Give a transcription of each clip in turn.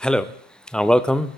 Hello, and welcome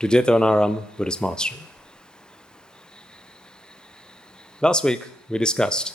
to Jetavanaram Buddhist Monastery. Last week we discussed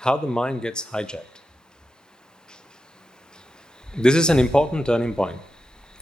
how the mind gets hijacked. This is an important turning point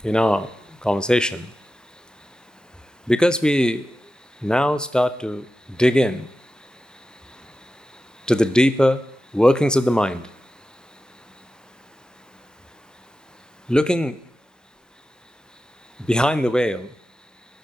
in our conversation because we now start to dig in to the deeper workings of the mind looking behind the veil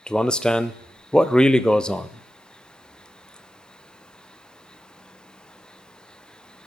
to understand what really goes on.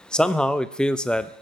Somehow it feels that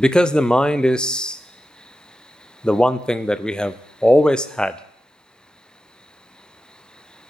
because the mind is the one thing that we have always had,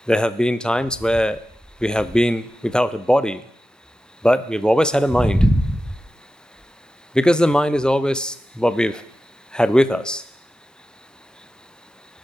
there have been times where we have been without a body, but we've always had a mind. Because the mind is always what we've had with us,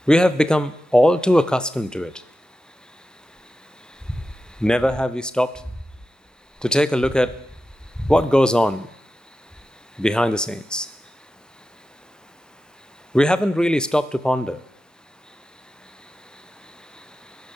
we have become all too accustomed to it. Never have we stopped to take a look at what goes on behind the scenes. We haven't really stopped to ponder,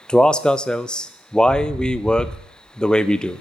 to ask ourselves why we work the way we do.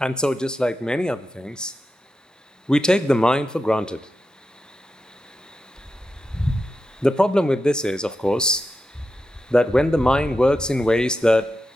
And so, just like many other things, we take the mind for granted. The problem with this is, of course, that when the mind works in ways that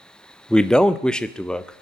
we don't wish it to work,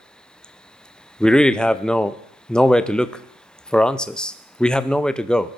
we really have no, nowhere to look for answers. We have nowhere to go.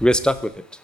We're stuck with it.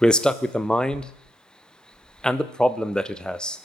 We're stuck with the mind and the problem that it has.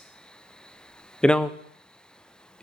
You know,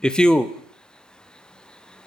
if you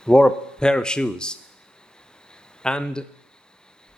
wore a pair of shoes. And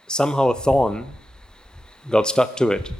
somehow a thorn got stuck to it,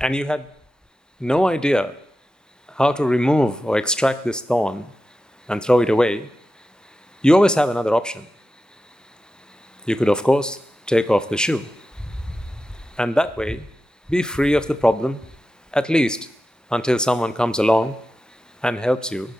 and you had no idea how to remove or extract this thorn and throw it away, you always have another option. You could, of course, take off the shoe, and that way be free of the problem, at least until someone comes along and helps you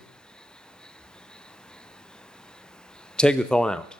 take the thorn out.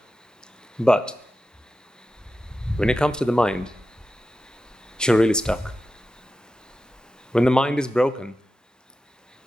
But when it comes to the mind, you're really stuck. When the mind is broken,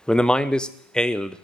when the mind is ailed,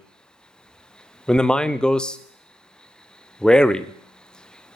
when the mind goes weary,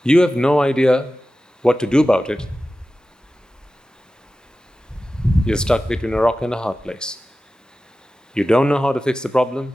you have no idea what to do about it. You're stuck between a rock and a hard place. You don't know how to fix the problem,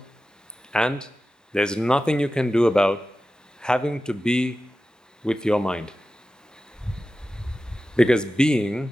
and there's nothing you can do about having to be with your mind. Because being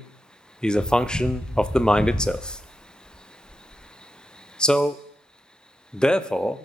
is a function of the mind itself. So, therefore,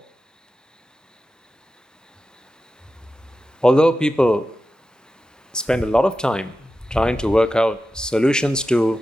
although people spend a lot of time trying to work out solutions to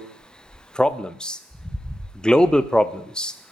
problems, global problems,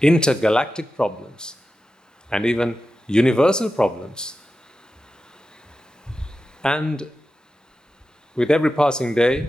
intergalactic problems, and even universal problems. And with every passing day,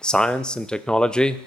science and technology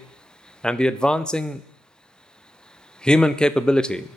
and the advancing human capability,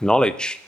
knowledge,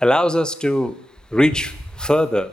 allows us to reach further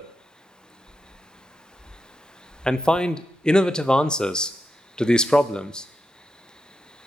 and find innovative answers to these problems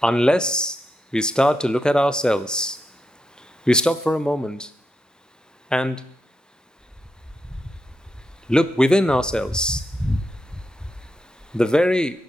unless we start to look at ourselves, we stop for a moment and look within ourselves. The very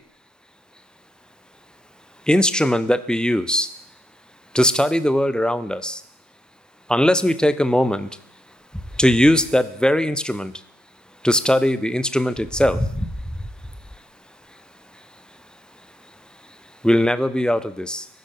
instrument that we use to study the world around us, unless we take a moment to use that very instrument to study the instrument itself, we'll never be out of this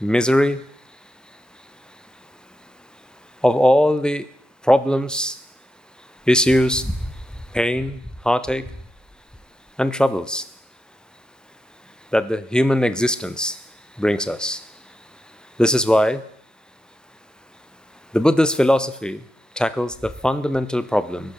misery, of all the problems, issues, pain, heartache, and troubles that the human existence brings us. This is why the Buddha's philosophy tackles the fundamental problem,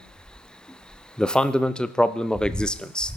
the fundamental problem of existence.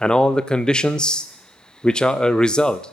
and all the conditions which are a result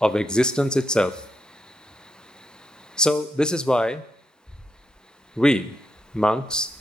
of existence itself. So, this is why we, monks,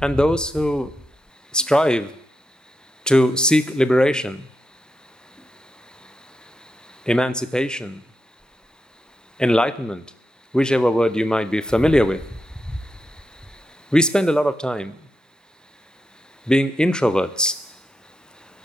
and those who strive to seek liberation, emancipation, enlightenment, whichever word you might be familiar with, we spend a lot of time being introverts,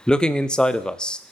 looking inside of us,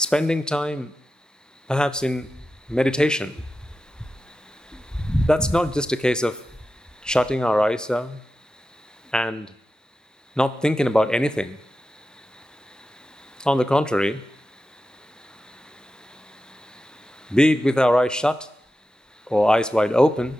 spending time perhaps in meditation. That's not just a case of shutting our eyes and not thinking about anything. On the contrary, be it with our eyes shut or eyes wide open,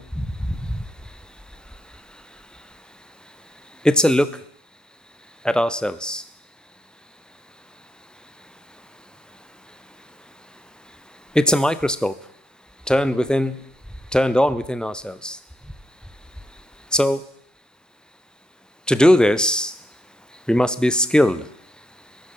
it's a look at ourselves. It's a microscope turned within, turned on within ourselves. So, to do this, we must be skilled,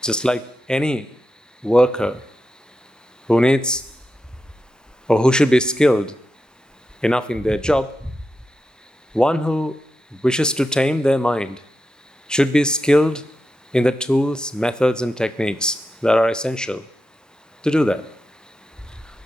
just like any worker who needs or who should be skilled enough in their job. One who wishes to tame their mind should be skilled in the tools, methods, and techniques that are essential to do that.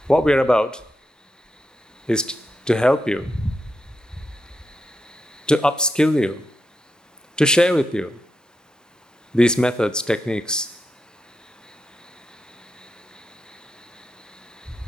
What we are about is to help you, to upskill you, to share with you these methods, techniques.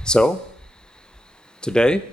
So, today,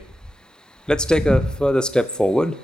let's take a further step forward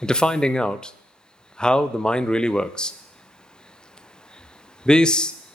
into finding out how the mind really works. These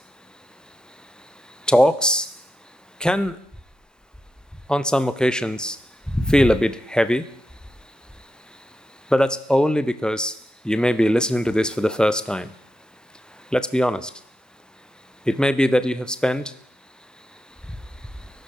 talks can, on some occasions, feel a bit heavy, but that's only because you may be listening to this for the first time. Let's be honest. It may be that you have spent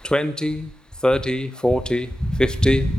20, 30, 40, 50,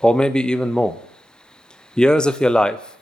or maybe even more years of your life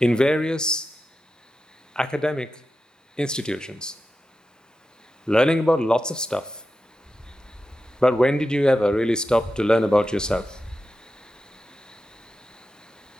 in various academic institutions, learning about lots of stuff. But when did you ever really stop to learn about yourself?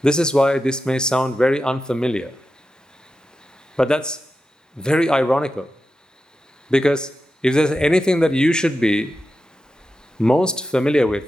This is why this may sound very unfamiliar. But that's very ironical. Because if there's anything that you should be most familiar with,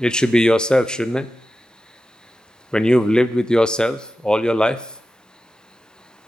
it should be yourself, shouldn't it? when you've lived with yourself all your life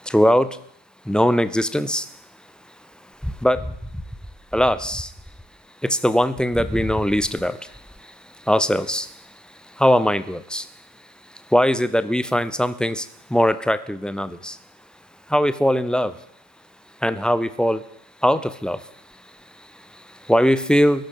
throughout known existence. But alas, it's the one thing that we know least about ourselves, how our mind works. Why is it that we find some things more attractive than others? How we fall in love and how we fall out of love. Why we feel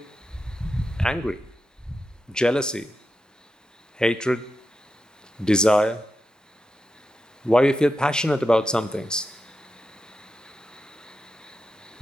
angry, jealousy, hatred, desire, why we feel passionate about some things.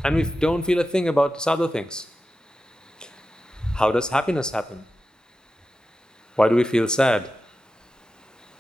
And we don't feel a thing about these other things. How does happiness happen? Why do we feel sad?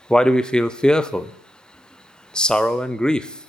Why do we feel fearful? Sorrow and grief.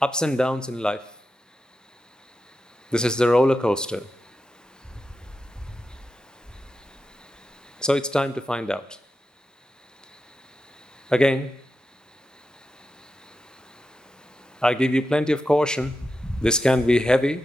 Ups and downs in life. This is the roller coaster. So it's time to find out. Again, I give you plenty of caution. This can be heavy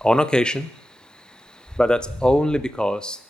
on occasion, but that's only because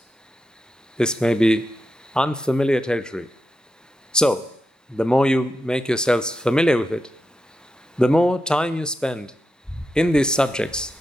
this may be unfamiliar territory. So, the more you make yourselves familiar with it, the more time you spend in these subjects,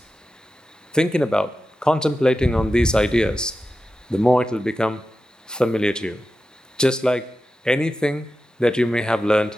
thinking about, contemplating on these ideas, the more it will become familiar to you. Just like anything that you may have learned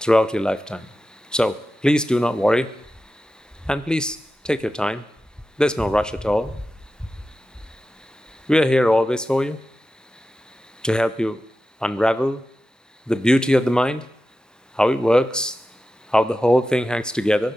throughout your lifetime. So please do not worry and please take your time. There's no rush at all. We are here always for you to help you unravel the beauty of the mind, how it works, how the whole thing hangs together.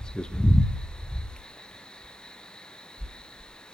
Excuse me.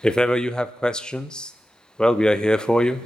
If ever you have questions, well, we are here for you.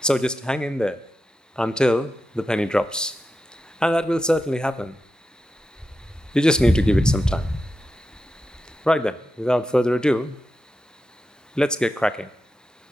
So just hang in there until the penny drops. And that will certainly happen. You just need to give it some time. Right then, without further ado, let's get cracking.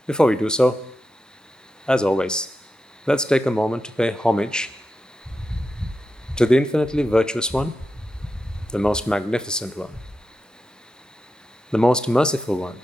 Before we do so, as always, let's take a moment to pay homage to the infinitely virtuous one, the most magnificent one, the most merciful one,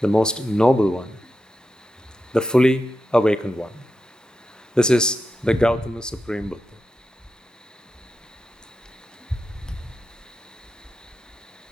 the most noble one, the fully awakened one. This is the Gautama Supreme Buddha.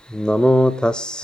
නමෝ තස්ස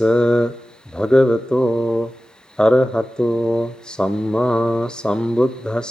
භගවතෝ අරහතෝ සම්මා සම්බුද්දස්ස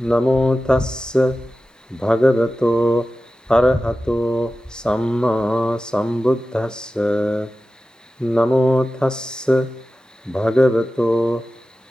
නමෝ තස්ස භගවතෝ අරහතෝ සම්මා සම්බුද්දස්ස නමෝ තස්ස භගවතෝ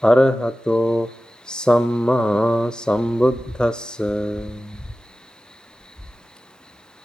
අරහතෝ Samma Sambuddhassa.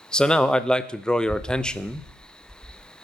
So now I'd like to draw your attention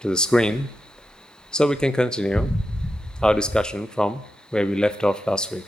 to the screen so we can continue our discussion from where we left off last week.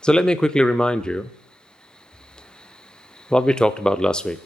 So let me quickly remind you what we talked about last week.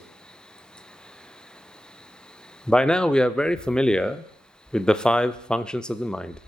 By now, we are very familiar with the five functions of the mind.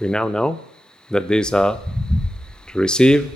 We now know that these are to receive,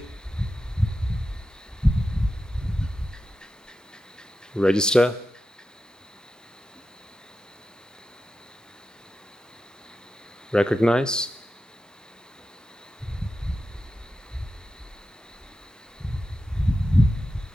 register, recognize,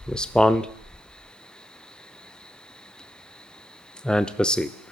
respond, and perceive.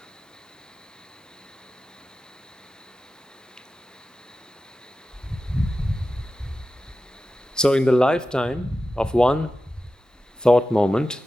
So, in the lifetime of one thought moment,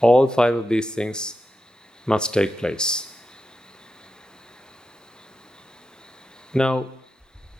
all five of these things must take place. Now,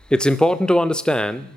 it's important to understand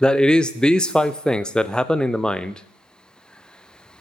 that it is these five things that happen in the mind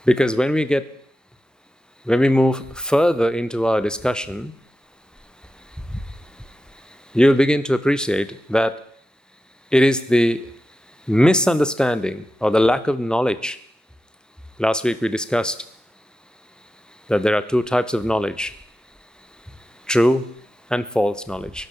because when we get when we move further into our discussion, you'll begin to appreciate that it is the misunderstanding or the lack of knowledge. Last week we discussed that there are two types of knowledge true and false knowledge.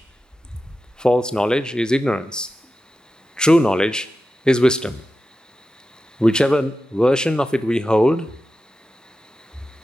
False knowledge is ignorance, true knowledge is wisdom. Whichever version of it we hold,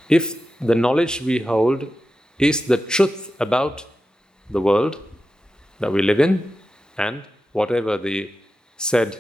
if the knowledge we hold is the truth about the world that we live in and whatever the said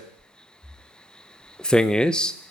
thing is,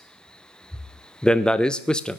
then that is wisdom.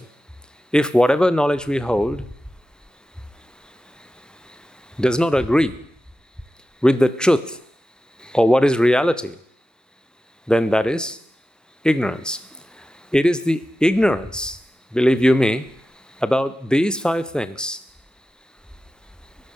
If whatever knowledge we hold does not agree with the truth or what is reality, then that is ignorance. It is the ignorance, believe you me, about these five things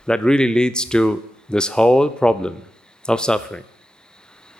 that really leads to this whole problem of suffering.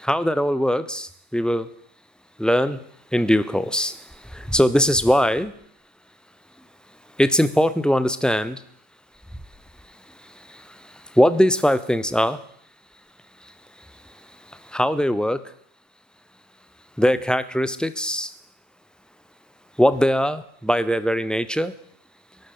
How that all works, we will learn in due course. So, this is why it's important to understand what these five things are, how they work, their characteristics, what they are by their very nature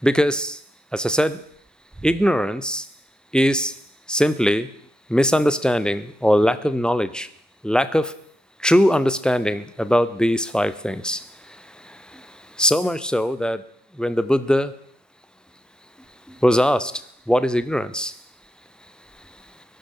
because, as I said, ignorance is simply misunderstanding or lack of knowledge, lack of true understanding about these five things. So much so that when the Buddha was asked, What is ignorance?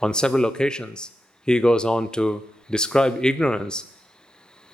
on several occasions, he goes on to describe ignorance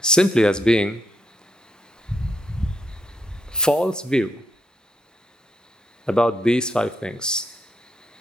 simply as being false view about these five things.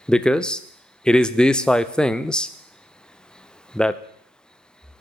Because it is these five things that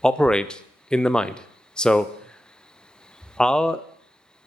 operate in the mind. So, our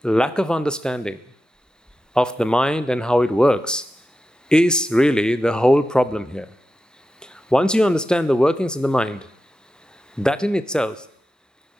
lack of understanding of the mind and how it works is really the whole problem here. Once you understand the workings of the mind, that in itself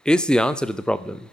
is the answer to the problem.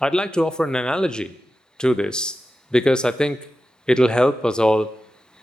I'd like to offer an analogy to this because I think it'll help us all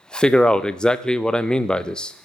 figure out exactly what I mean by this.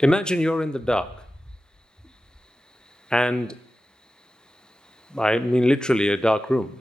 Imagine you're in the dark, and I mean literally a dark room.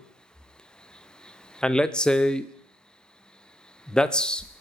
And let's say that's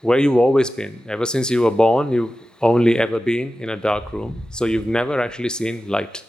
where you've always been. Ever since you were born, you've only ever been in a dark room, so you've never actually seen light.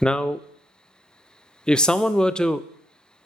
Now, if someone were to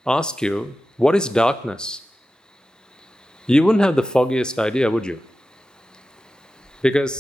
ask you, What is darkness? you wouldn't have the foggiest idea, would you? Because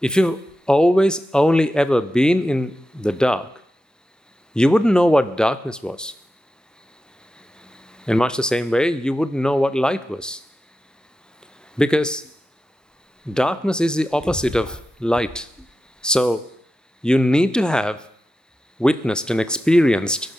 if you've always only ever been in the dark, you wouldn't know what darkness was. In much the same way, you wouldn't know what light was. Because darkness is the opposite of light. So you need to have witnessed and experienced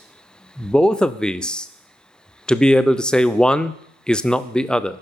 both of these to be able to say one is not the other,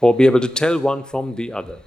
or be able to tell one from the other.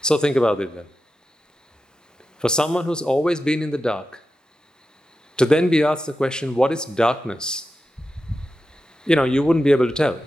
So think about it then. For someone who's always been in the dark, to then be asked the question, what is darkness? You know, you wouldn't be able to tell.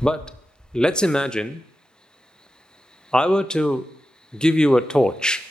But let's imagine I were to give you a torch,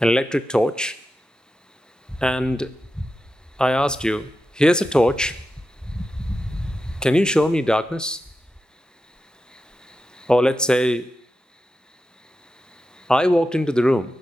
an electric torch, and I asked you, here's a torch, can you show me darkness? Or let's say, I walked into the room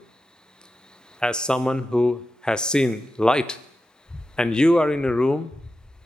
as someone who has seen light, and you are in a room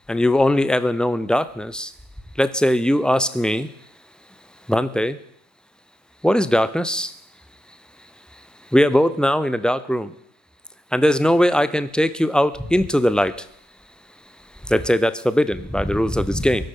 and you've only ever known darkness. Let's say you ask me, Bhante, what is darkness? We are both now in a dark room, and there's no way I can take you out into the light. Let's say that's forbidden by the rules of this game.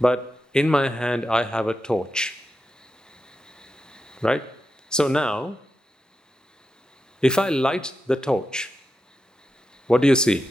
But in my hand, I have a torch. Right? So now, if I light the torch, what do you see?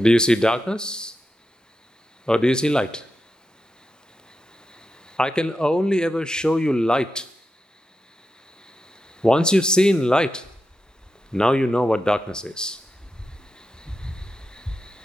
Do you see darkness or do you see light? I can only ever show you light. Once you've seen light, now you know what darkness is.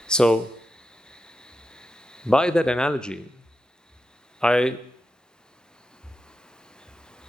So, by that analogy, I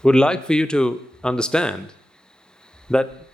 would like for you to understand that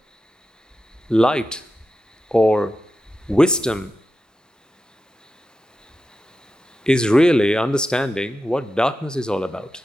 light or wisdom is really understanding what darkness is all about.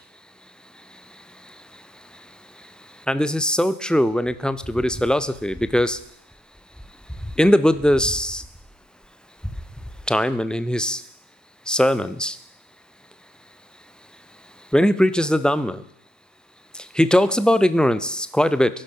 And this is so true when it comes to Buddhist philosophy because in the Buddha's time and in his sermons, when he preaches the Dhamma, he talks about ignorance quite a bit.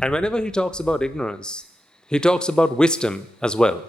And whenever he talks about ignorance, he talks about wisdom as well.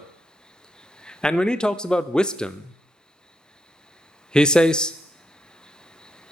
And when he talks about wisdom, he says,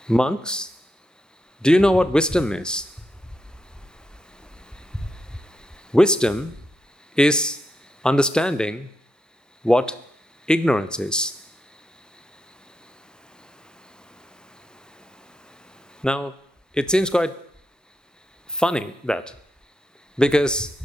Monks, do you know what wisdom is? Wisdom is understanding what ignorance is. Now, it seems quite funny that, because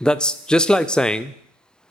that's just like saying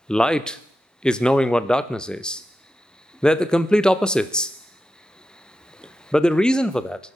Light is knowing what darkness is. They're the complete opposites. But the reason for that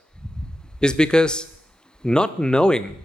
is because not knowing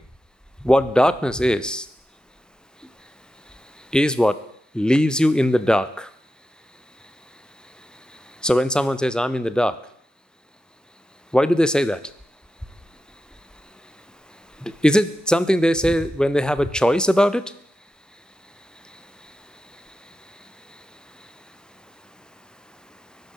what darkness is is what leaves you in the dark. So when someone says, I'm in the dark, why do they say that? Is it something they say when they have a choice about it?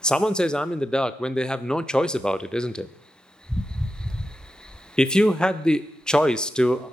Someone says, I'm in the dark when they have no choice about it, isn't it? If you had the choice to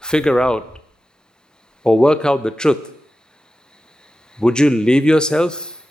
figure out or work out the truth, would you leave yourself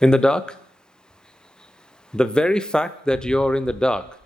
in the dark? The very fact that you're in the dark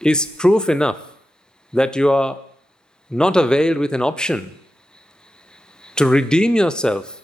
is proof enough that you are not availed with an option to redeem yourself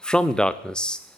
from darkness.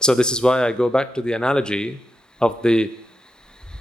So, this is why I go back to the analogy of the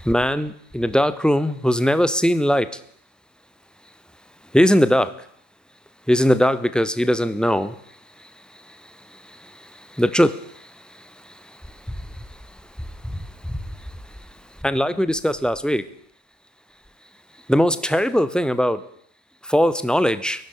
man in a dark room who's never seen light. He's in the dark. He's in the dark because he doesn't know the truth. And like we discussed last week, the most terrible thing about false knowledge,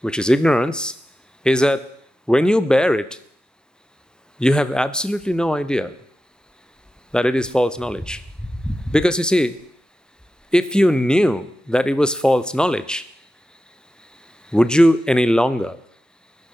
which is ignorance, is that when you bear it, you have absolutely no idea that it is false knowledge. Because you see, if you knew that it was false knowledge, would you any longer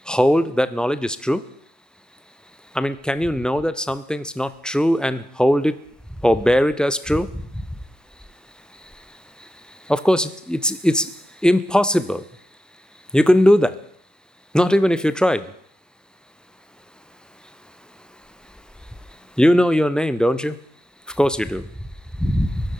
hold that knowledge is true? I mean, can you know that something's not true and hold it or bear it as true? Of course, it's, it's impossible. You couldn't do that. Not even if you tried. You know your name, don't you? Of course you do.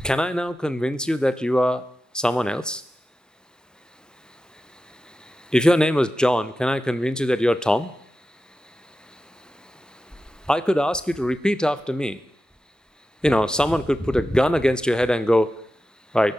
Can I now convince you that you are someone else? If your name was John, can I convince you that you're Tom? I could ask you to repeat after me. You know, someone could put a gun against your head and go, Right,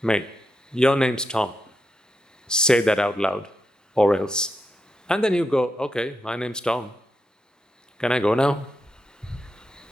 mate, your name's Tom. Say that out loud, or else. And then you go, Okay, my name's Tom. Can I go now?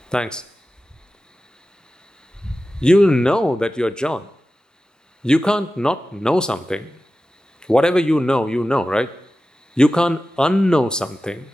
Thanks. You'll know that you're John. You can't not know something. Whatever you know, you know, right? You can't unknow something.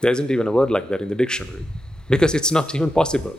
There isn't even a word like that in the dictionary because it's not even possible.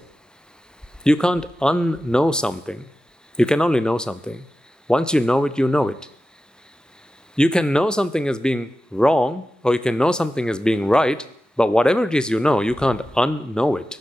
You can't unknow something. You can only know something. Once you know it, you know it. You can know something as being wrong or you can know something as being right, but whatever it is you know, you can't unknow it.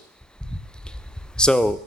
So,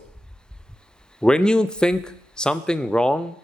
when you think something wrong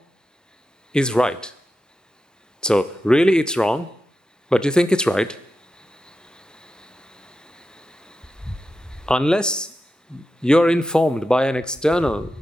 is right, so really it's wrong, but you think it's right, unless you're informed by an external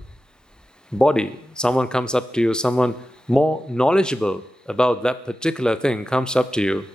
body, someone comes up to you, someone more knowledgeable about that particular thing comes up to you,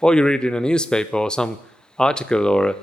or you read in a newspaper or some article or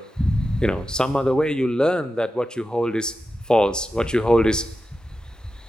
you know some other way you learn that what you hold is false, what you hold is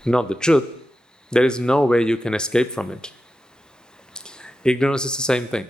not the truth, there is no way you can escape from it. Ignorance is the same thing.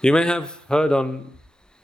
You may have heard on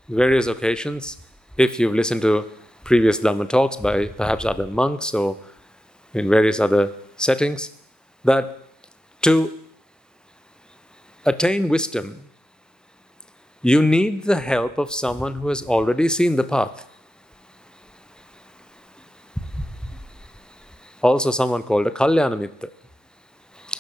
various occasions, if you've listened to previous Dhamma talks by perhaps other monks or in various other settings, that to attain wisdom, you need the help of someone who has already seen the path. Also, someone called a Kalyana Mitra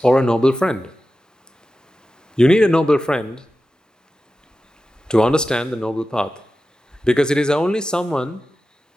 or a noble friend. You need a noble friend to understand the noble path. Because it is only someone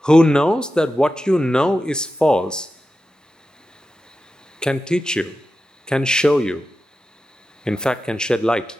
who knows that what you know is false can teach you, can show you, in fact, can shed light.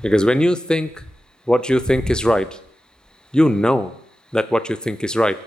Because when you think what you think is right, you know that what you think is right,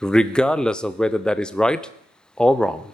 regardless of whether that is right or wrong.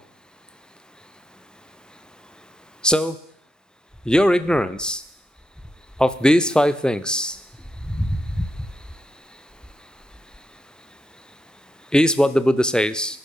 So, your ignorance of these five things is what the Buddha says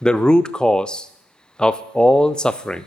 the root cause of all suffering.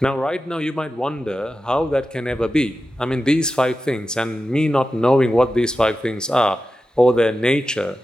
Now, right now, you might wonder how that can ever be. I mean, these five things, and me not knowing what these five things are, or their nature,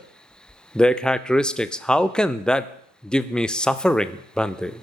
their characteristics, how can that give me suffering, Bhante?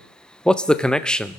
What's the connection?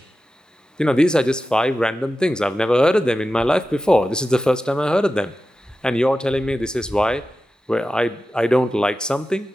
You know, these are just five random things. I've never heard of them in my life before. This is the first time I heard of them. And you're telling me this is why where I, I don't like something?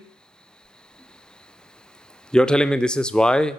You're telling me this is why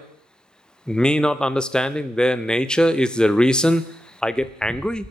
me not understanding their nature is the reason I get angry?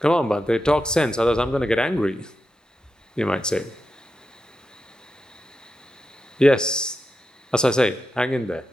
Come on, but they talk sense, otherwise I'm going to get angry, you might say. Yes, as I say, hang in there.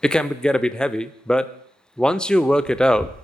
It can get a bit heavy, but once you work it out,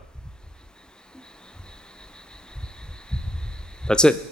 that's it.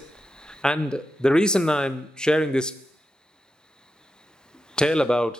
And the reason I'm sharing this tale about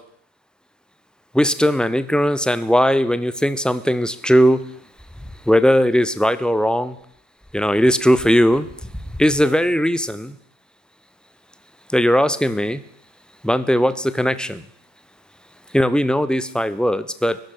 wisdom and ignorance and why, when you think something is true, whether it is right or wrong, you know, it is true for you, is the very reason that you're asking me, Bhante, what's the connection? You know, we know these five words, but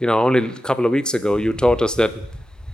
you know, only a couple of weeks ago you taught us that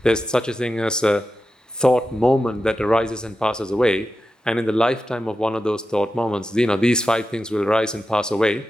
there's such a thing as a thought moment that arises and passes away. And in the lifetime of one of those thought moments, you know, these five things will rise and pass away.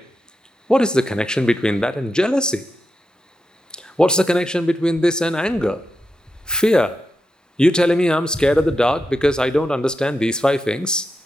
What is the connection between that and jealousy? What's the connection between this and anger? Fear. You telling me I'm scared of the dark because I don't understand these five things?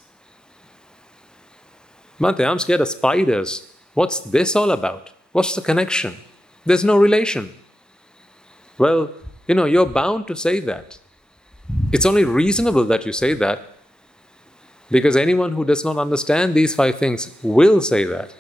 Bhante, I'm scared of spiders. What's this all about? What's the connection? There's no relation. Well, you know, you're bound to say that. It's only reasonable that you say that because anyone who does not understand these five things will say that.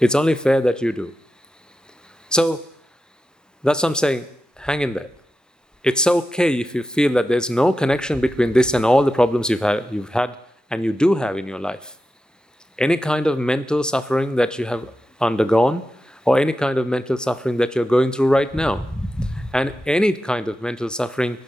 It's only fair that you do. So that's what I'm saying. Hang in there. It's okay if you feel that there's no connection between this and all the problems you've had, you've had and you do have in your life. Any kind of mental suffering that you have undergone, or any kind of mental suffering that you're going through right now, and any kind of mental suffering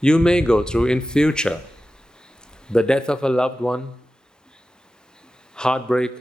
you may go through in future. The death of a loved one, heartbreak,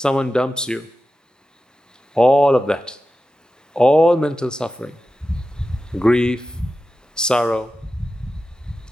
someone dumps you, all of that, all mental suffering, grief, sorrow,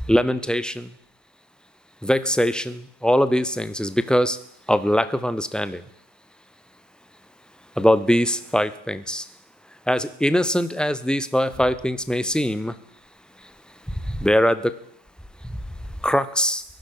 lamentation, vexation, all of these things is because of lack of understanding about these five things. As innocent as these five things may seem, they're at the crux,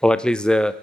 or at least they're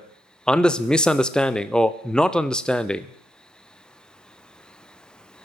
under- misunderstanding or not understanding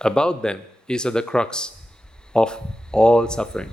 about them is at the crux of all suffering.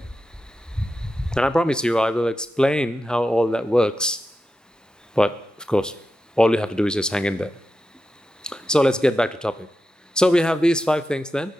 And I promise you, I will explain how all that works. But of course, all you have to do is just hang in there. So let's get back to topic. So we have these five things then.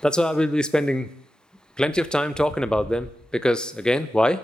That's why I will be spending plenty of time talking about them because, again, why?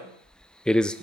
It is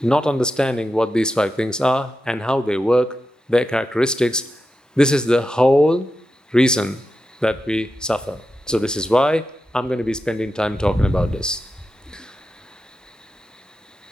not understanding what these five things are and how they work, their characteristics. This is the whole reason that we suffer. So, this is why I'm going to be spending time talking about this.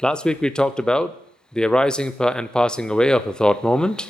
Last week we talked about the arising and passing away of a thought moment,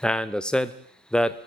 and I said that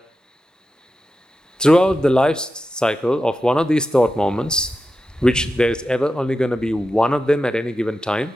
throughout the life cycle of one of these thought moments, which there's ever only going to be one of them at any given time,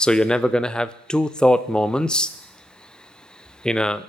so you're never going to have two thought moments in a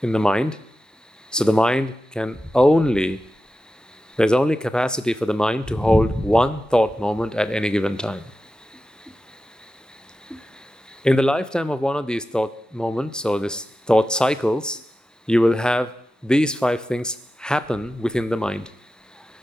in the mind. So the mind can only there's only capacity for the mind to hold one thought moment at any given time. In the lifetime of one of these thought moments or these thought cycles, you will have these five things happen within the mind.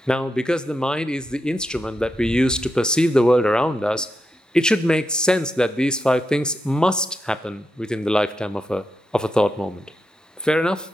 Now, because the mind is the instrument that we use to perceive the world around us, it should make sense that these five things must happen within the lifetime of a, of a thought moment. Fair enough?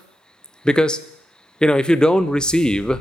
Because, you know, if you don't receive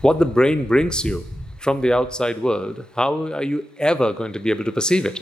what the brain brings you from the outside world, how are you ever going to be able to perceive it?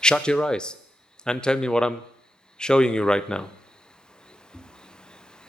Shut your eyes and tell me what I'm showing you right now.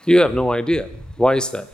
You have no idea. Why is that?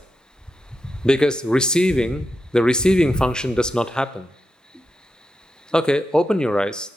Because receiving, the receiving function does not happen. Okay, open your eyes.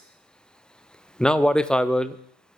Now, what if I were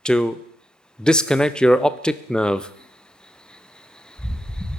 to disconnect your optic nerve?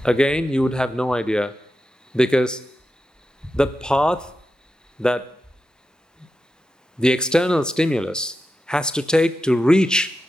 Again, you would have no idea because the path that the external stimulus has to take to reach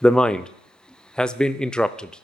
the mind has been interrupted.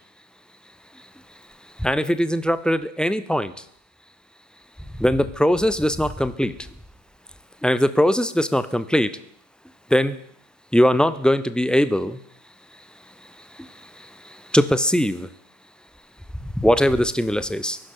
And if it is interrupted at any point, then the process does not complete. And if the process does not complete, then you are not going to be able to perceive whatever the stimulus is.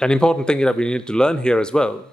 An important thing that we need to learn here as well,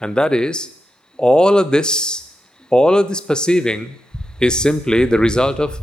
and that is all of this, all of this perceiving is simply the result of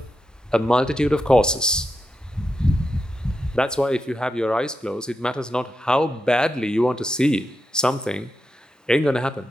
a multitude of causes. That's why if you have your eyes closed, it matters not how badly you want to see something, ain't going to happen.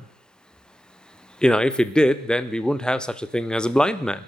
You know, if it did, then we wouldn't have such a thing as a blind man.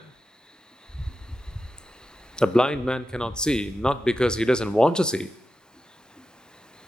A blind man cannot see, not because he doesn't want to see.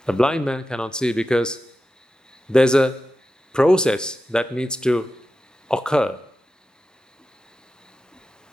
A blind man cannot see because there's a process that needs to occur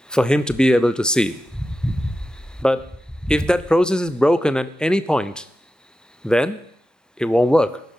for him to be able to see. But if that process is broken at any point, then it won't work.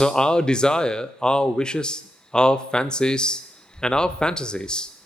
So, our desire, our wishes, our fancies, and our fantasies,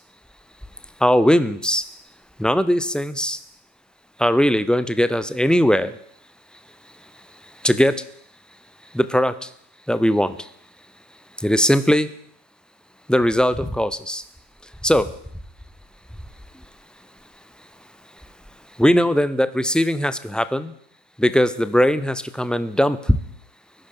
our whims, none of these things are really going to get us anywhere to get the product that we want. It is simply the result of causes. So, we know then that receiving has to happen because the brain has to come and dump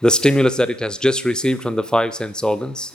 the stimulus that it has just received from the five sense organs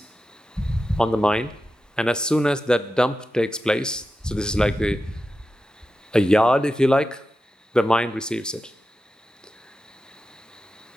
on the mind. And as soon as that dump takes place, so this is like a yard, if you like, the mind receives it.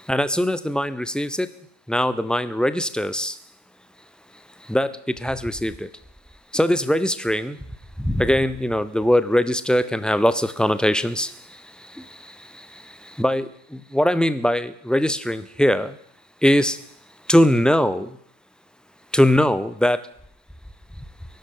And as soon as the mind receives it, now the mind registers that it has received it. So this registering, again, you know, the word register can have lots of connotations. By what I mean by registering here is to know, to know that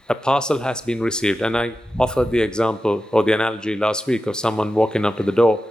a parcel has been received. And I offered the example or the analogy last week of someone walking up to the door,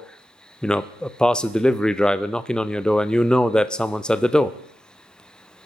you know, a parcel delivery driver knocking on your door, and you know that someone's at the door.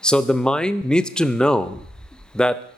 So the mind needs to know that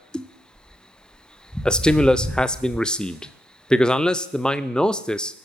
a stimulus has been received. Because unless the mind knows this,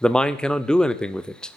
the mind cannot do anything with it.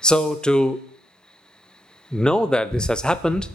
So, to know that this has happened,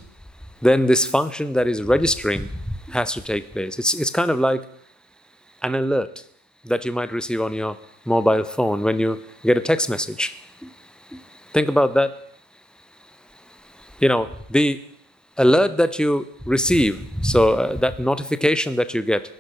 then this function that is registering has to take place. It's, it's kind of like an alert that you might receive on your mobile phone when you get a text message. Think about that. You know, the alert that you receive, so uh, that notification that you get,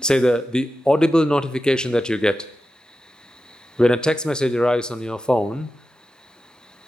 say the, the audible notification that you get, when a text message arrives on your phone,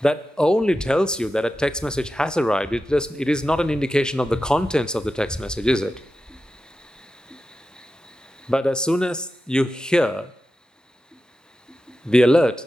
that only tells you that a text message has arrived. It, does, it is not an indication of the contents of the text message, is it? But as soon as you hear the alert,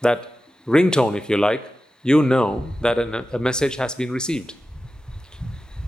that ringtone, if you like, you know that a message has been received.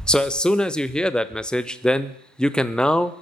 So, as soon as you hear that message, then you can now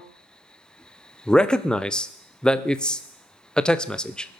recognize that it's a text message.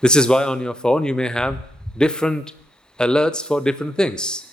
This is why on your phone you may have different alerts for different things.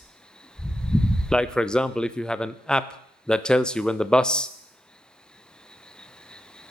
Like, for example, if you have an app that tells you when the bus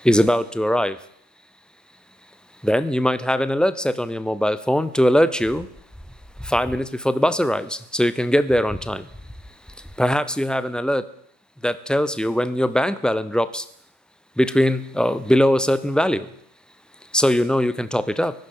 is about to arrive, then you might have an alert set on your mobile phone to alert you five minutes before the bus arrives so you can get there on time. Perhaps you have an alert that tells you when your bank balance drops between uh, below a certain value so you know you can top it up.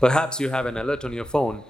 Perhaps you have an alert on your phone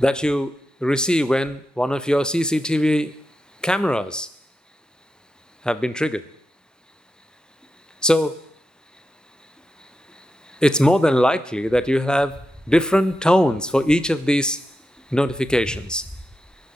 that you receive when one of your CCTV cameras have been triggered. So it's more than likely that you have different tones for each of these notifications.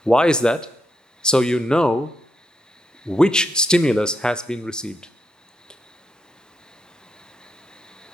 Why is that? So you know which stimulus has been received.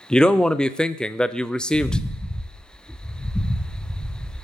You don't want to be thinking that you've received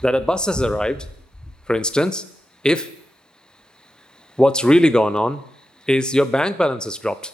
that a bus has arrived, for instance, if what's really gone on is your bank balance has dropped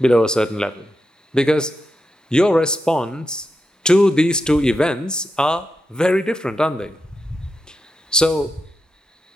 below a certain level. Because your response to these two events are very different, aren't they? So,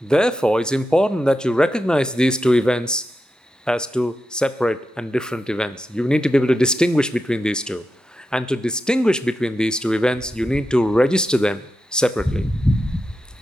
therefore, it's important that you recognize these two events as two separate and different events. You need to be able to distinguish between these two. And to distinguish between these two events, you need to register them separately.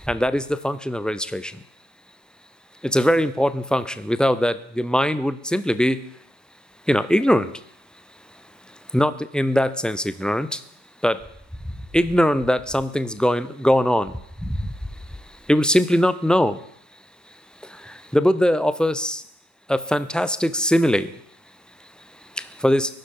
And that is the function of registration. It's a very important function. Without that, the mind would simply be, you know, ignorant not in that sense ignorant, but ignorant that something's going, going on. It will simply not know. The Buddha offers a fantastic simile for this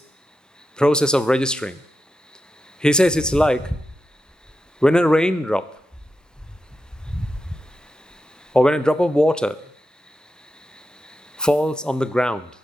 process of registering. He says it's like when a raindrop or when a drop of water falls on the ground.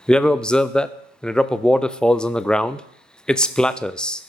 Have you ever observed that? When a drop of water falls on the ground, it splatters.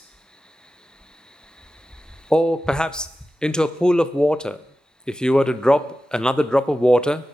Or perhaps into a pool of water. If you were to drop another drop of water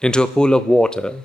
into a pool of water,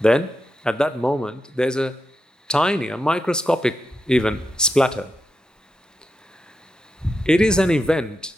then at that moment there's a tiny, a microscopic even splatter. It is an event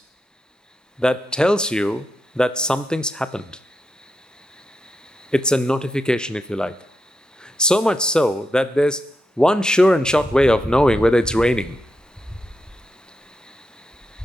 that tells you that something's happened. It's a notification, if you like. So much so that there's one sure and short way of knowing whether it's raining.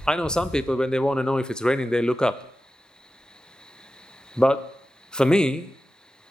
I know some people, when they want to know if it's raining, they look up. But for me,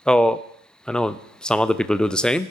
or I know some other people do the same,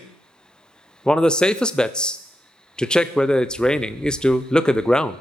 one of the safest bets to check whether it's raining is to look at the ground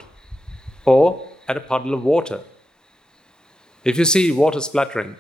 or at a puddle of water. If you see water splattering,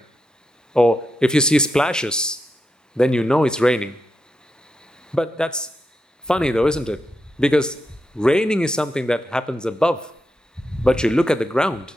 or if you see splashes, then you know it's raining. But that's funny though, isn't it? Because raining is something that happens above, but you look at the ground.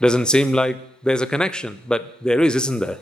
Doesn't seem like there's a connection, but there is, isn't there?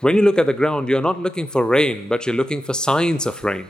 When you look at the ground, you're not looking for rain, but you're looking for signs of rain.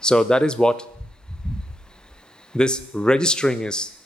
So that is what this registering is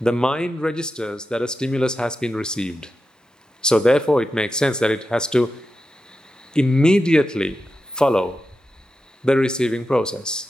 the mind registers that a stimulus has been received. So, therefore, it makes sense that it has to immediately follow the receiving process.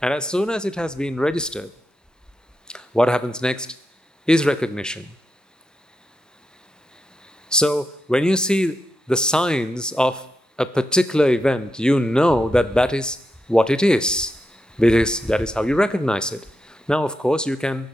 And as soon as it has been registered, what happens next is recognition. So, when you see the signs of a particular event, you know that that is what it is, because that is how you recognize it. Now, of course, you can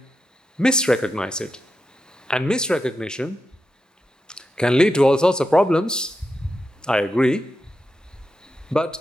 misrecognize it. And misrecognition can lead to all sorts of problems. I agree. But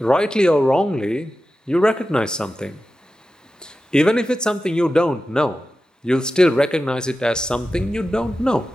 rightly or wrongly, you recognize something. Even if it's something you don't know, you'll still recognize it as something you don't know.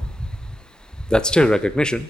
That's still recognition.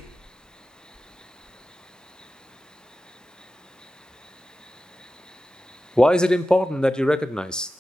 Why is it important that you recognize?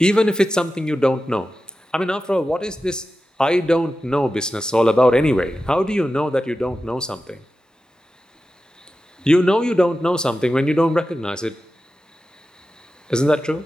even if it's something you don't know. I mean, after all, what is this I don't know business all about anyway? How do you know that you don't know something? You know you don't know something when you don't recognize it. Isn't that true?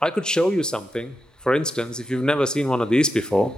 I could show you something. For instance, if you've never seen one of these before,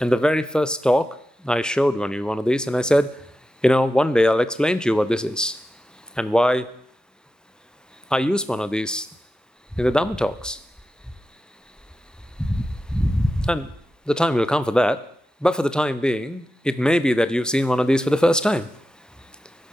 in the very first talk, I showed one of you one of these and I said, you know, one day I'll explain to you what this is and why I use one of these in the Dhamma talks. And the time will come for that. But for the time being, it may be that you've seen one of these for the first time.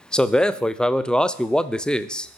So, therefore, if I were to ask you what this is,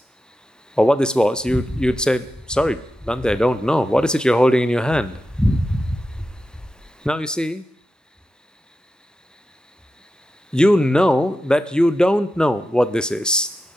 or what this was, you'd, you'd say, Sorry, Bhante, I don't know. What is it you're holding in your hand? Now, you see, you know that you don't know what this is.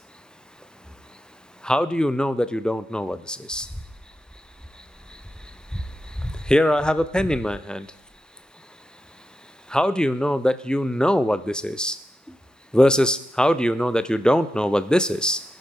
How do you know that you don't know what this is? Here I have a pen in my hand. How do you know that you know what this is? Versus how do you know that you don't know what this is?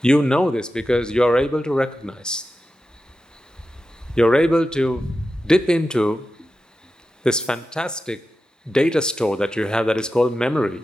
You know this because you're able to recognize. You're able to dip into this fantastic data store that you have that is called memory.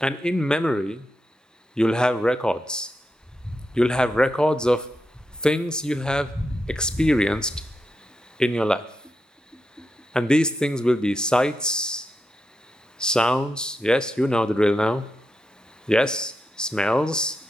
And in memory, you'll have records. You'll have records of things you have experienced in your life. And these things will be sights, sounds, yes, you know the drill now. Yes, smells,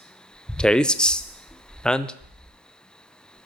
tastes, and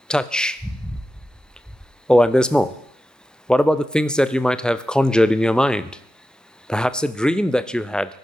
touch. Oh, and there's more. What about the things that you might have conjured in your mind? Perhaps a dream that you had.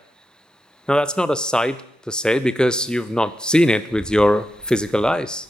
Now, that's not a sight to say because you've not seen it with your physical eyes.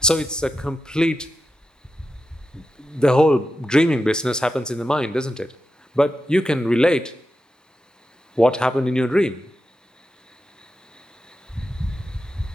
So it's a complete, the whole dreaming business happens in the mind, doesn't it? But you can relate what happened in your dream.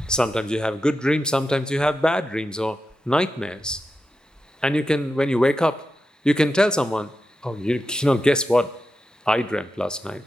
Sometimes you have good dreams, sometimes you have bad dreams or nightmares. And you can, when you wake up, you can tell someone, Oh, you, you know, guess what? I dreamt last night.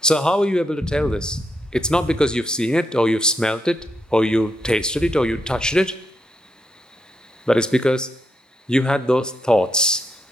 So, how are you able to tell this? It's not because you've seen it, or you've smelt it, or you tasted it, or you touched it, but it's because you had those thoughts.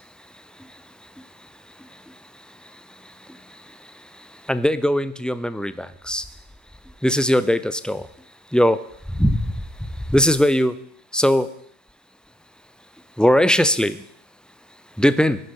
And they go into your memory banks. This is your data store. Your, this is where you so voraciously dip in.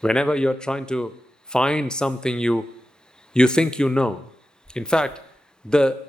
Whenever you're trying to find something you, you think you know. In fact, the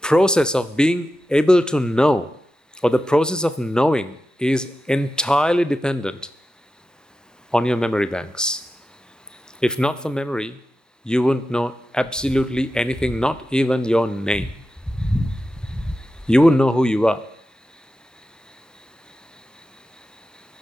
process of being able to know or the process of knowing is entirely dependent on your memory banks. If not for memory, you wouldn't know absolutely anything, not even your name. You wouldn't know who you are.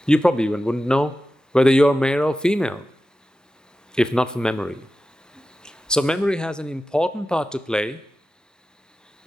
You probably even wouldn't know whether you're male or female if not for memory. So, memory has an important part to play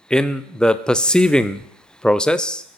in the perceiving process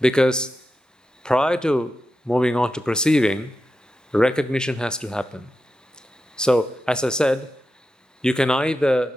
because prior to moving on to perceiving, recognition has to happen. So, as I said, you can either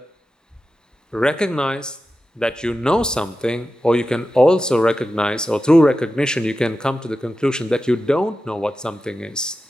recognize that you know something, or you can also recognize, or through recognition, you can come to the conclusion that you don't know what something is.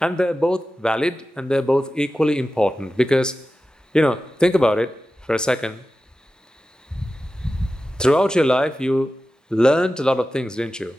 And they're both valid and they're both equally important because, you know, think about it for a second. Throughout your life, you learned a lot of things, didn't you?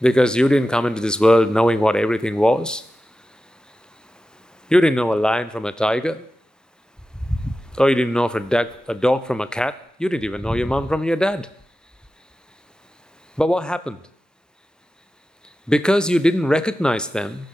Because you didn't come into this world knowing what everything was. You didn't know a lion from a tiger, or you didn't know a dog from a cat you didn't even know your mom from your dad. But what happened? Because you didn't recognize them,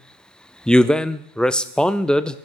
you then responded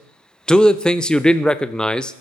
to the things you didn't recognize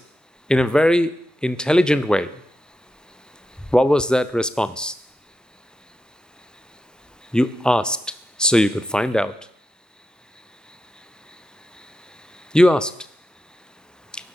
in a very intelligent way. What was that response? You asked so you could find out. You asked,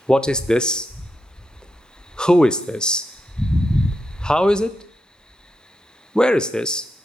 What is this? Who is this? How is it? Where is this?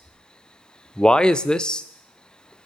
Why is this?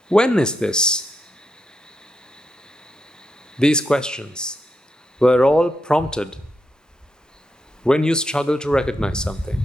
When is this? These questions were all prompted when you struggle to recognize something.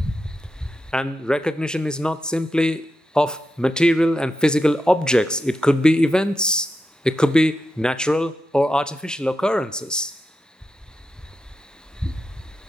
And recognition is not simply of material and physical objects, it could be events, it could be natural or artificial occurrences.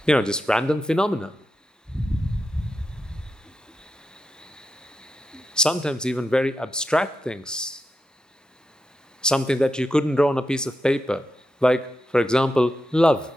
You know, just random phenomena. sometimes even very abstract things. Something that you couldn't draw on a piece of paper, like, for example, love.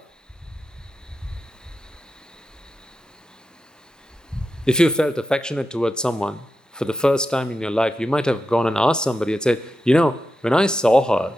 If you felt affectionate towards someone for the first time in your life, you might have gone and asked somebody and said, You know, when I saw her,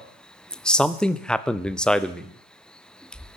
something happened inside of me.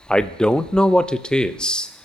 I don't know what it is.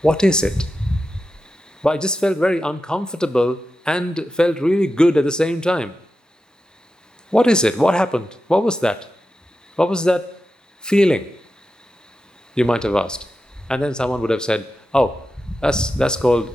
What is it? But I just felt very uncomfortable and felt really good at the same time. What is it? What happened? What was that? What was that feeling? You might have asked. And then someone would have said, Oh, that's, that's called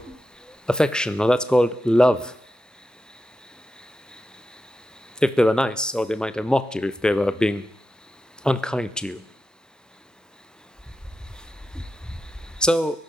affection or that's called love. If they were nice, or they might have mocked you if they were being unkind to you. So,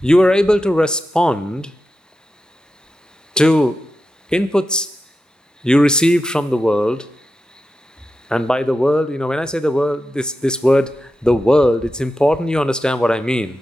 you are able to respond to inputs you received from the world. And by the world, you know, when I say the world, this, this word, the world, it's important you understand what I mean.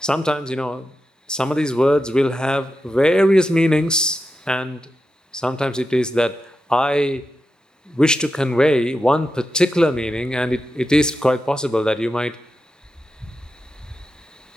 Sometimes, you know, some of these words will have various meanings, and sometimes it is that I wish to convey one particular meaning, and it, it is quite possible that you might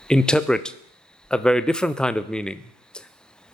interpret a very different kind of meaning.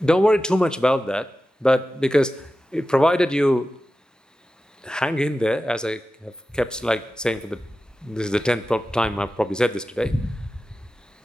Don't worry too much about that, but because it, provided you hang in there, as I have kept like saying for the this is the tenth time I've probably said this today.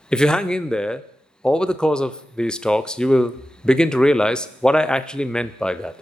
If you hang in there over the course of these talks, you will begin to realize what I actually meant by that.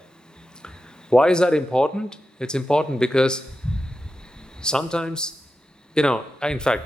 Why is that important? It's important because Sometimes, you know, in fact,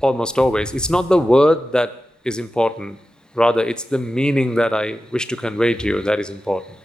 almost always, it's not the word that is important, rather, it's the meaning that I wish to convey to you that is important.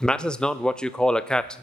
Matters not what you call a cat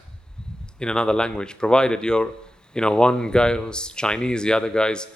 in another language, provided you're, you know, one guy who's Chinese, the other guy's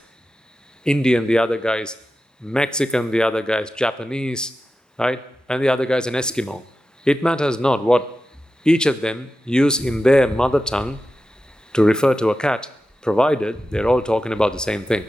Indian, the other guy's Mexican, the other guy's Japanese, right? And the other guy's an Eskimo. It matters not what each of them use in their mother tongue to refer to a cat, provided they're all talking about the same thing.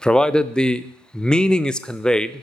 Provided the meaning is conveyed,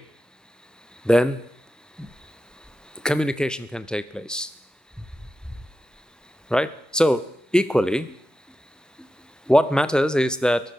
then communication can take place. Right? So, equally, what matters is that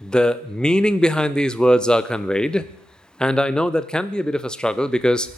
the meaning behind these words are conveyed, and I know that can be a bit of a struggle because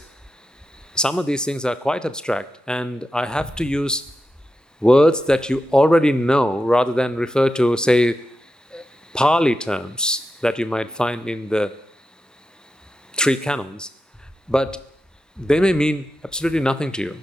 some of these things are quite abstract, and I have to use words that you already know rather than refer to, say, Pali terms that you might find in the three canons. But they may mean absolutely nothing to you.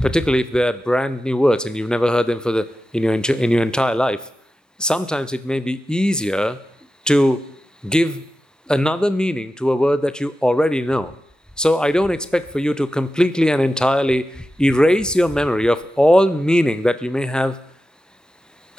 Particularly if they're brand new words and you've never heard them for the, in, your, in your entire life. Sometimes it may be easier to give another meaning to a word that you already know. So I don't expect for you to completely and entirely erase your memory of all meaning that you may have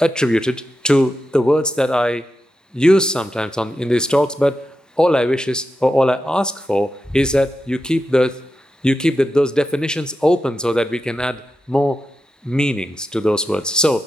attributed to the words that I use sometimes on, in these talks, but all I wish is, or all I ask for, is that you keep those, you keep the, those definitions open so that we can add more meanings to those words. So,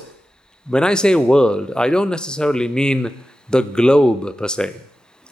when I say world, I don't necessarily mean the globe per se.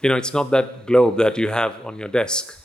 You know, it's not that globe that you have on your desk.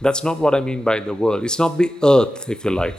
That's not what I mean by the world. It's not the earth, if you like.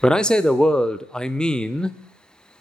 When I say the world, I mean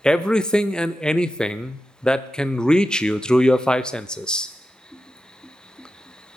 everything and anything that can reach you through your five senses.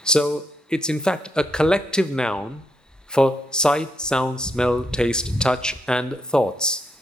So it's in fact a collective noun for sight, sound, smell, taste, touch, and thoughts.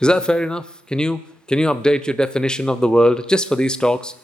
Is that fair enough? Can you, can you update your definition of the world just for these talks?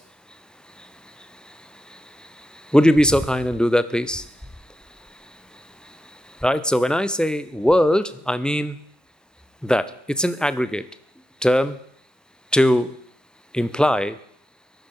Would you be so kind and do that, please? Right? So when I say world, I mean that it's an aggregate term to imply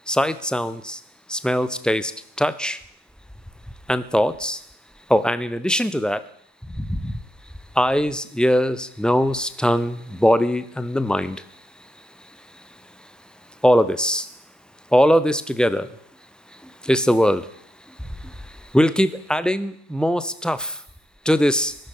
sight, sounds, smells, taste, touch, and thoughts. Oh, and in addition to that, eyes, ears, nose, tongue, body, and the mind. All of this. All of this together is the world. We'll keep adding more stuff to this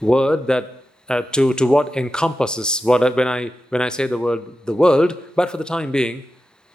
word that uh, to, to what encompasses what when I when I say the word the world, but for the time being,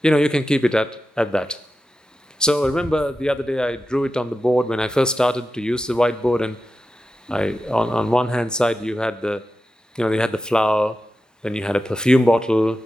you know, you can keep it at, at that. So remember the other day I drew it on the board when I first started to use the whiteboard, and I on, on one hand side you had the, you know, you had the flower, then you had a perfume bottle,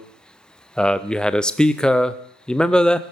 uh, you had a speaker. You remember that?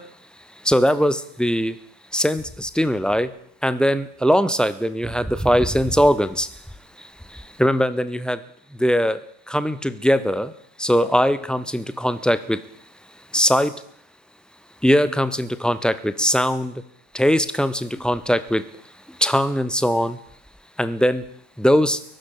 So that was the sense stimuli, and then alongside them you had the five sense organs. Remember, and then you had their coming together. So eye comes into contact with sight, ear comes into contact with sound, taste comes into contact with tongue, and so on. And then those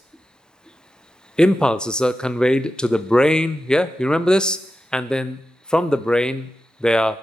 impulses are conveyed to the brain. Yeah, you remember this? And then from the brain, they are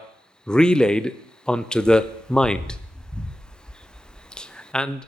relayed onto the mind. And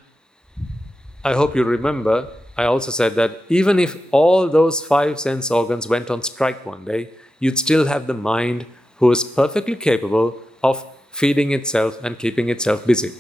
I hope you remember, I also said that even if all those five sense organs went on strike one day, you'd still have the mind who is perfectly capable of feeding itself and keeping itself busy.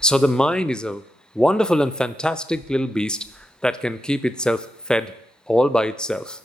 So the mind is a wonderful and fantastic little beast that can keep itself fed all by itself.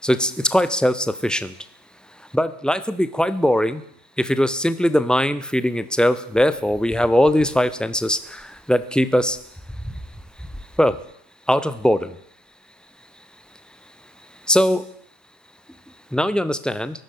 So it's, it's quite self sufficient. But life would be quite boring if it was simply the mind feeding itself. Therefore, we have all these five senses that keep us, well, out of boredom. So now you understand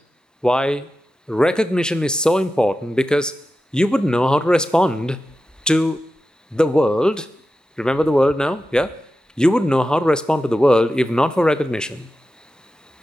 why recognition is so important because you would know how to respond to the world. Remember the world now? Yeah? You would know how to respond to the world if not for recognition.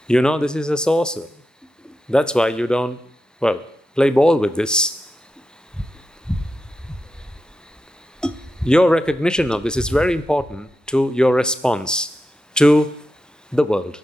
You know this is a sorcerer. That's why you don't, well, play ball with this. your recognition of this is very important to your response to the world.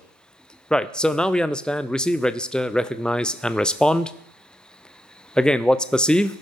Right, so now we understand receive, register, recognize, and respond. Again, what's perceive?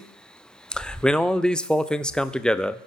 When all these four things come together,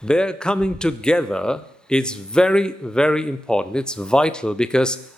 their coming together is very, very important. It's vital because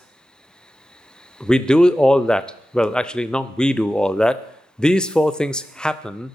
we do all that. Well, actually, not we do all that. These four things happen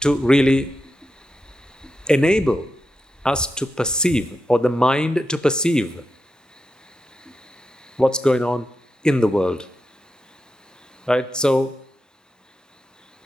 to really enable us to perceive, or the mind to perceive, what's going on in the world. Right? So,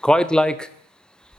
quite like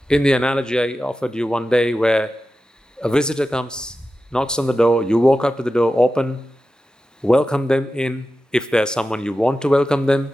in the analogy I offered you one day, where a visitor comes, knocks on the door, you walk up to the door, open, welcome them in if there's someone you want to welcome them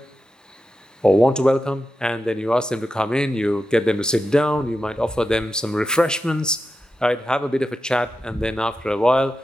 or want to welcome, and then you ask them to come in, you get them to sit down, you might offer them some refreshments, right? Have a bit of a chat, and then after a while,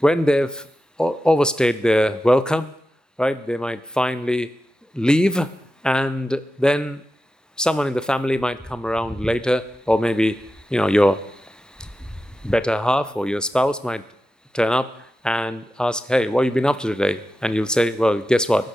when they've overstayed their welcome, right, they might finally leave, and then someone in the family might come around later, or maybe you know your better half or your spouse might turn up and ask, Hey, what have you been up to today? And you'll say, Well, guess what?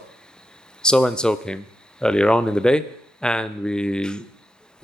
So and so came earlier on in the day, and we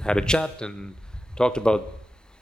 had a chat and talked about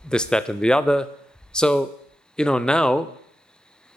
this, that, and the other. So, you know, now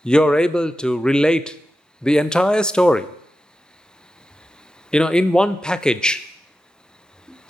you're able to relate the entire story, you know, in one package,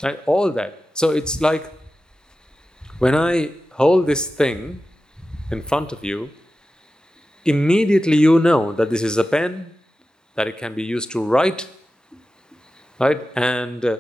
right? All that. So it's like when I hold this thing in front of you, immediately you know that this is a pen, that it can be used to write, right? And uh,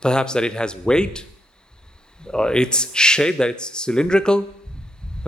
perhaps that it has weight, or its shape, that it's cylindrical,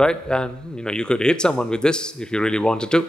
right? And you know, you could hit someone with this if you really wanted to.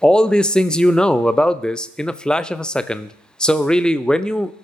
All these things you know about this in a flash of a second. So really, when you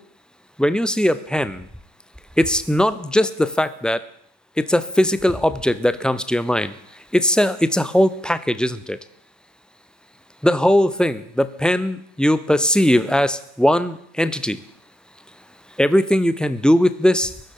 when you see a pen, it's not just the fact that it's a physical object that comes to your mind. It's a, it's a whole package, isn't it? The whole thing, the pen you perceive as one entity. Everything you can do with this,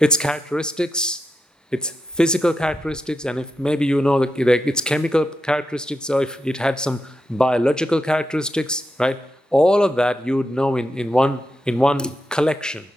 its characteristics, its physical characteristics, and if maybe you know the, its chemical characteristics, or if it had some biological characteristics, right? All of that you would know in, in, one, in one collection.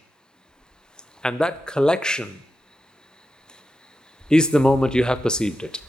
And that collection is the moment you have perceived it.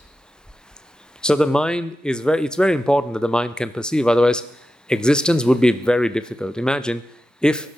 So the mind is very, it's very important that the mind can perceive, otherwise, existence would be very difficult. Imagine if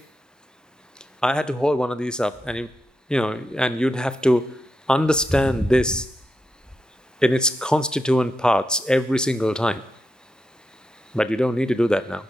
I had to hold one of these up and you, you know, and you'd have to understand this in its constituent parts every single time. But you don't need to do that now.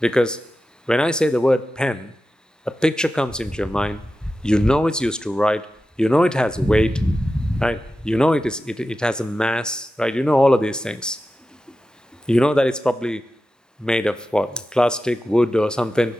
Because when I say the word pen, a picture comes into your mind, you know it's used to write, you know it has weight, right? You know it is it, it has a mass, right? You know all of these things. You know that it's probably made of what? Plastic, wood, or something.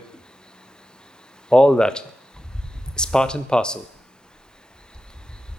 All that is part and parcel.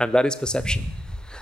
And that is perception.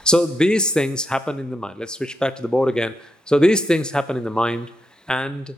So these things happen in the mind. Let's switch back to the board again. So these things happen in the mind, and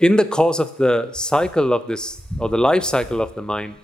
in the course of the cycle of this, or the life cycle of the mind,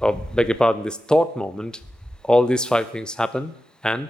or beg your pardon, this thought moment, all these five things happen and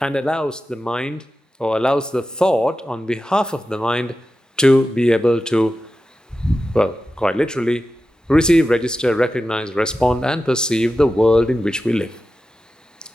and allows the mind or allows the thought on behalf of the mind to be able to, well, quite literally, receive, register, recognize, respond, and perceive the world in which we live.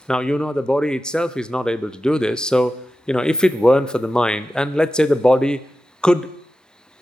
Now, you know, the body itself is not able to do this. So, you know, if it weren't for the mind, and let's say the body could,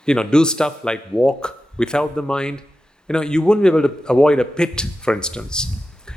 you know, do stuff like walk without the mind, you know, you wouldn't be able to avoid a pit, for instance.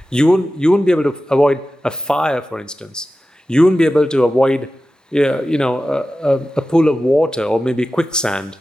You wouldn't, you wouldn't be able to avoid a fire, for instance. You wouldn't be able to avoid, you know, a, a, a pool of water or maybe quicksand.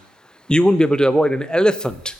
You wouldn't be able to avoid an elephant.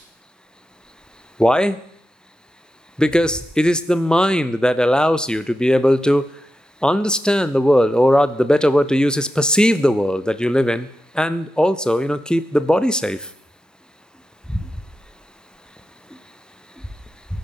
Why? Because it is the mind that allows you to be able to understand the world, or the better word to use is perceive the world that you live in, and also, you know, keep the body safe.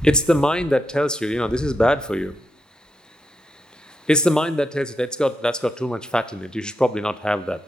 It's the mind that tells you, you know, this is bad for you. It's the mind that tells you that's got, that's got too much fat in it. You should probably not have that.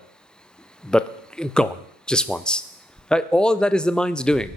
But gone, just once. Right? All that is the mind's doing.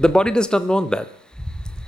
The body does not want that.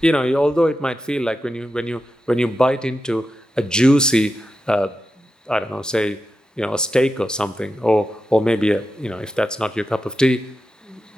you know, although it might feel like when you when you when you bite into a juicy, uh, I don't know, say you know a steak or something, or or maybe a you know if that's not your cup of tea,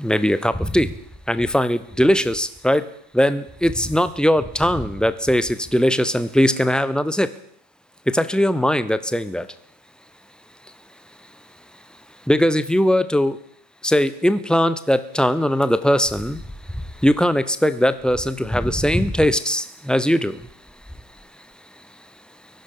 maybe a cup of tea, and you find it delicious, right? Then it's not your tongue that says it's delicious and please can I have another sip. It's actually your mind that's saying that. Because if you were to say implant that tongue on another person, you can't expect that person to have the same tastes as you do.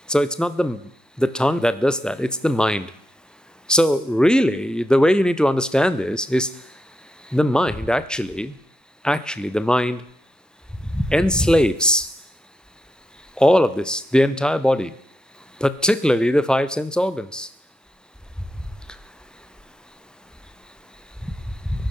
So it's not the, the tongue that does that, it's the mind. So, really, the way you need to understand this is the mind actually, actually, the mind enslaves all of this, the entire body, particularly the five sense organs.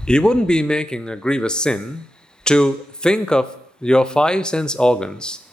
You wouldn't be making a grievous sin to think of your five sense organs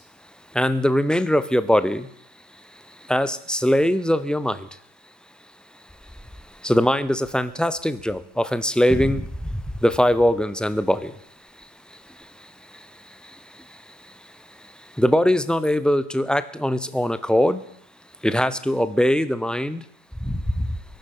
and the remainder of your body as slaves of your mind. So the mind does a fantastic job of enslaving the five organs and the body. The body is not able to act on its own accord. It has to obey the mind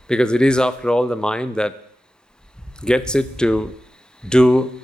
because it is, after all, the mind that gets it to do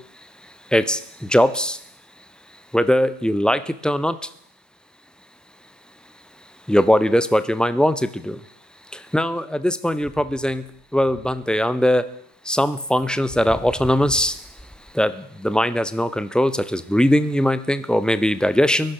its jobs, whether you like it or not. Your body does what your mind wants it to do. Now, at this point, you're probably saying, well, Bhante, aren't there some functions that are autonomous, that the mind has no control, such as breathing, you might think, or maybe digestion,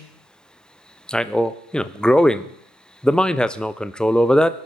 right? Or, you know, growing. The mind has no control over that.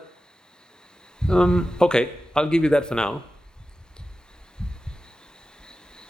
Um, okay, I'll give you that for now.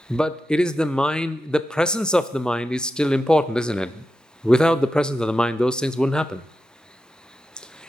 But it is the mind, the presence of the mind is still important, isn't it? Without the presence of the mind, those things wouldn't happen.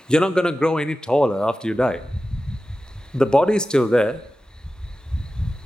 You're not going to grow any taller after you die. The body is still there,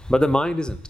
but the mind isn't.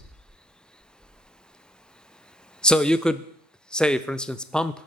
So you could say, for instance, pump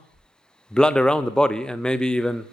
blood around the body and maybe even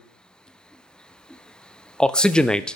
oxygenate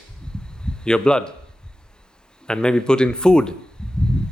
your blood and maybe put in food.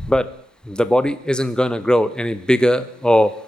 But the body isn't going to grow any bigger or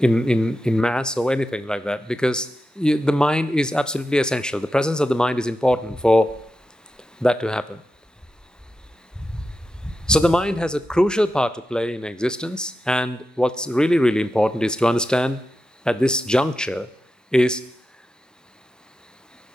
in, in, in mass or anything like that because you, the mind is absolutely essential. The presence of the mind is important for that to happen. So the mind has a crucial part to play in existence, and what's really, really important is to understand at this juncture is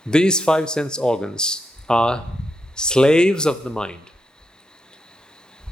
these five sense organs are slaves of the mind.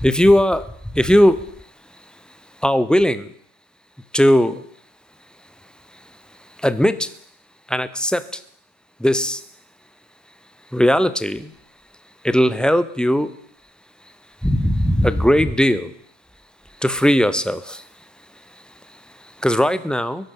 If you are if you are willing to admit and accept this reality, it'll help you a great deal to free yourself. Because right now,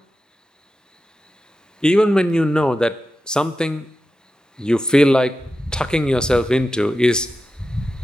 even when you know that something you feel like tucking yourself into is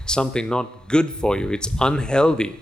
something not good for you, it's unhealthy,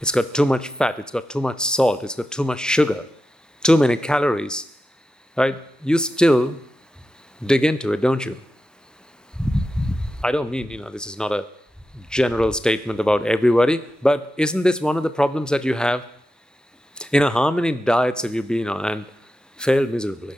it's got too much fat, it's got too much salt, it's got too much sugar, too many calories, right? You still dig into it, don't you? I don't mean, you know, this is not a general statement about everybody, but isn't this one of the problems that you have? You know, how many diets have you been on and failed miserably?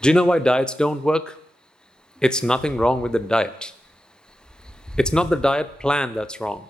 Do you know why diets don't work? It's nothing wrong with the diet. It's not the diet plan that's wrong.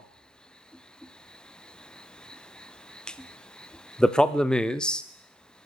The problem is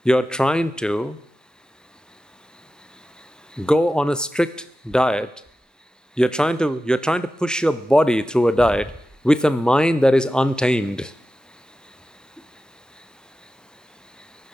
you're trying to go on a strict diet you're trying to you're trying to push your body through a diet with a mind that is untamed.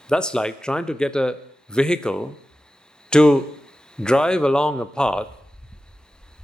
That's like trying to get a vehicle to drive along a path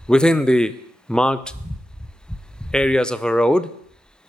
within the marked areas of a road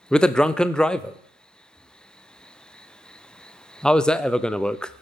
with a drunken driver. How is that ever going to work?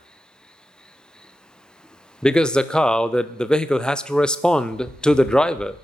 because the car, the, the vehicle has to respond to the driver.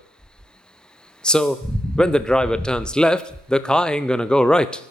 So when the driver turns left, the car ain't gonna go right.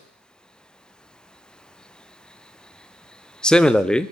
Similarly,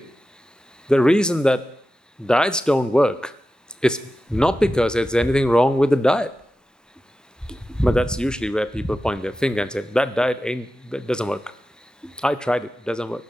the reason that diets don't work is not because there's anything wrong with the diet. But that's usually where people point their finger and say, that diet ain't, that doesn't work. I tried it, it doesn't work.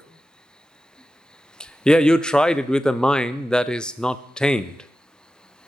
Yeah, you tried it with a mind that is not tamed.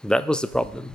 That was the problem.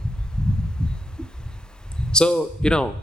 So, you know,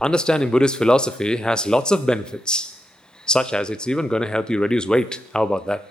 understanding Buddhist philosophy has lots of benefits, such as it's even going to help you reduce weight. How about that?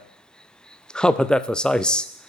How about that for size?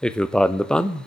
If you'll pardon the pun.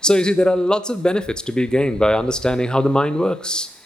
So, you see, there are lots of benefits to be gained by understanding how the mind works.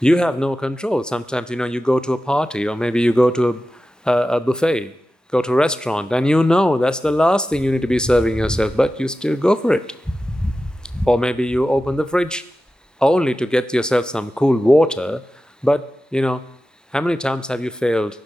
You have no control. Sometimes, you know, you go to a party or maybe you go to a, a, a buffet, go to a restaurant, and you know that's the last thing you need to be serving yourself, but you still go for it. Or maybe you open the fridge only to get yourself some cool water, but, you know, how many times have you failed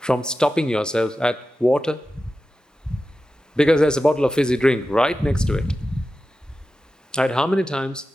from stopping yourself at water? Because there's a bottle of fizzy drink right next to it. Right? How many times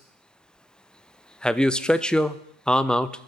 have you stretched your arm out,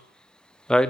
right?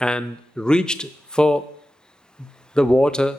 And reached for the water,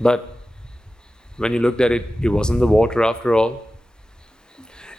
but when you looked at it, it wasn't the water after all.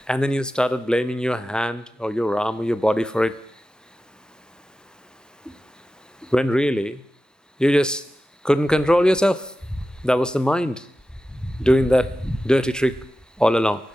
And then you started blaming your hand or your arm or your body for it. When really, you just couldn't control yourself. That was the mind doing that dirty trick all along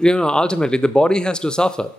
you know, ultimately the body has to suffer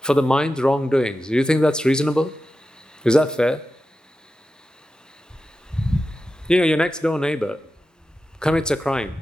for the mind's wrongdoings. Do you think that's reasonable? Is that fair? You know, your next door neighbor commits a crime.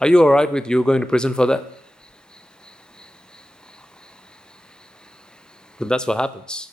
Are you all right with you going to prison for that? But that's what happens.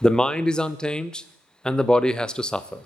The mind is untamed, and the body has to suffer.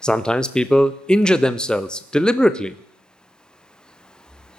Sometimes people injure themselves deliberately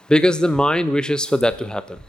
because the mind wishes for that to happen.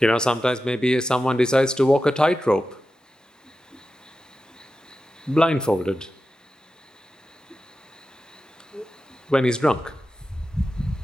You know, sometimes maybe someone decides to walk a tightrope blindfolded when he's drunk.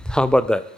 How about that?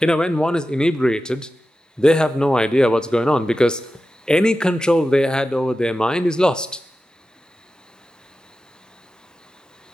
You know, when one is inebriated, they have no idea what's going on because any control they had over their mind is lost.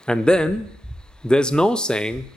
And then there's no saying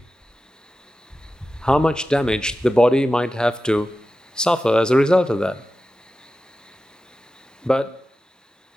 how much damage the body might have to suffer as a result of that. But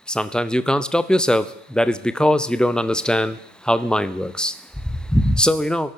sometimes you can't stop yourself. That is because you don't understand how the mind works. So, you know,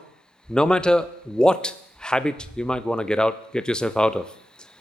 no matter what habit you might want to get out, get yourself out of,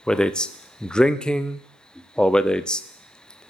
whether it's drinking or whether it's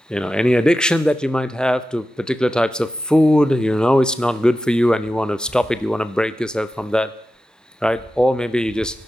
you know any addiction that you might have to particular types of food you know it's not good for you and you want to stop it you want to break yourself from that right? Or maybe you just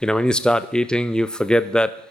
you know when you start eating you forget that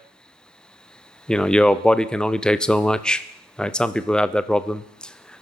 you know your body can only take so much right? Some people have that problem.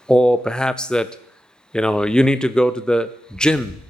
Or perhaps that you know you need to go to the gym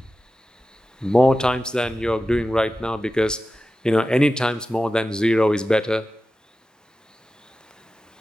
more times than you're doing right now because you know, any times more than zero is better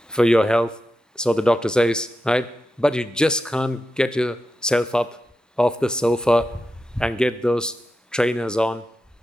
for your health. So the doctor says, right? But you just can't get yourself up off the sofa and get those trainers on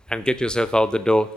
and get yourself out the door.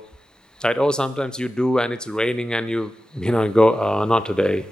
Right? Or sometimes you do and it's raining and you, you know, go, uh, not today.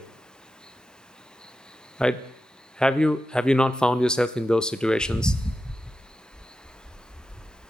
Right? Have you, have you not found yourself in those situations?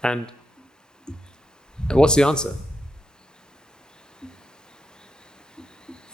And What's the answer?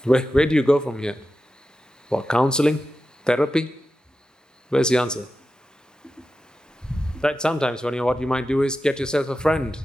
Where, where do you go from here? What, counseling? Therapy? Where's the answer? That sometimes when you, what you might do is get yourself a friend,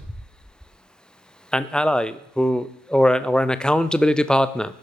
an ally who, or, an, or an accountability partner.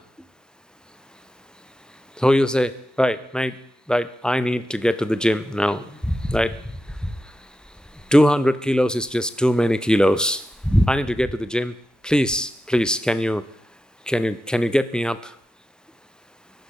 So you say, right, mate, right, I need to get to the gym now, right? 200 kilos is just too many kilos. I need to get to the gym. Please, please, can you, can you, can you get me up?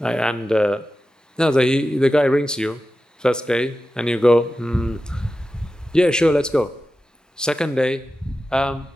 I, and uh, no, the, the guy rings you first day, and you go, mm, yeah, sure, let's go. Second day, um,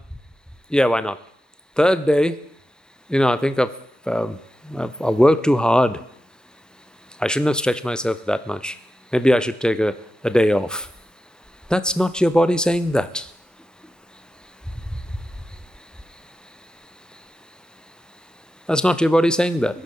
yeah, why not? Third day, you know, I think I've, um, I've, I've worked too hard. I shouldn't have stretched myself that much. Maybe I should take a, a day off. That's not your body saying that. That's not your body saying that.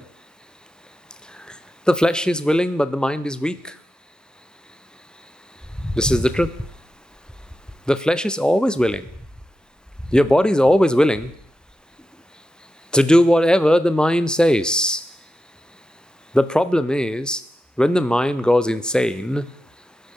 The flesh is willing, but the mind is weak. This is the truth. The flesh is always willing. Your body is always willing to do whatever the mind says. The problem is when the mind goes insane,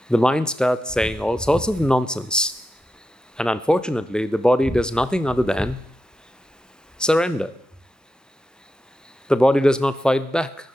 the mind starts saying all sorts of nonsense. And unfortunately, the body does nothing other than surrender. The body does not fight back.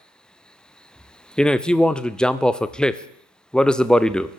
You know, if you wanted to jump off a cliff, what does the body do?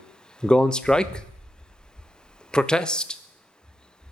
Go on strike? Protest?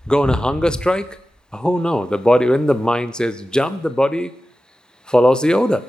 Go on a hunger strike? Oh no, the body, when the mind says jump, the body follows the order.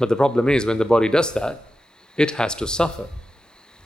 But the problem is, when the body does that, it has to suffer.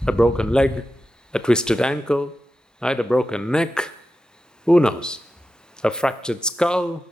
A broken leg, a twisted ankle, right? a broken neck, who knows? A fractured skull,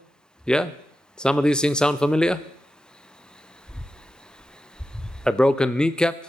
yeah? Some of these things sound familiar? A broken kneecap.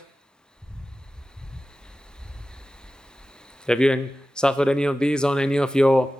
Have you suffered any of these on any of your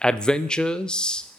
adventures?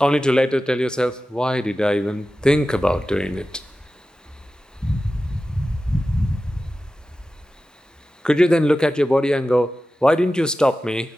Only to later tell yourself, why did I even think about doing it? Could you then look at your body and go, why didn't you stop me?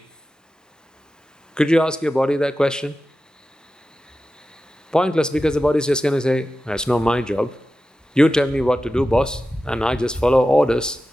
Could you ask your body that question? Pointless because the body is just going to say, That's not my job. You tell me what to do, boss, and I just follow orders.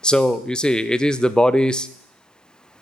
So, you see, it is the body's,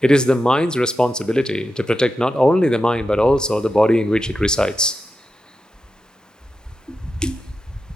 it is the mind's responsibility to protect not only the mind but also the body in which it resides.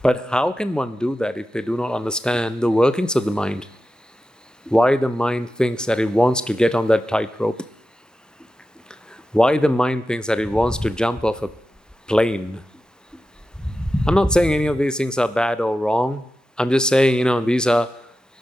But how can one do that if they do not understand the workings of the mind? Why the mind thinks that it wants to get on that tightrope? Why the mind thinks that it wants to jump off a plane? I'm not saying any of these things are bad or wrong. I'm just saying, you know, these are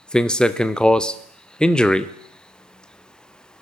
things that can cause injury.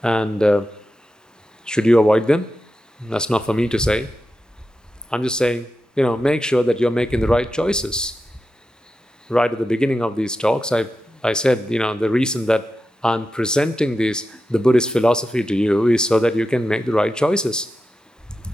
And uh, should you avoid them? That's not for me to say. I'm just saying you know, make sure that you're making the right choices. Right at the beginning of these talks, I, I said, you know, the reason that I'm presenting this, the Buddhist philosophy to you is so that you can make the right choices.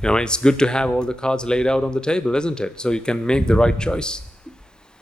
You know, it's good to have all the cards laid out on the table, isn't it? So you can make the right choice.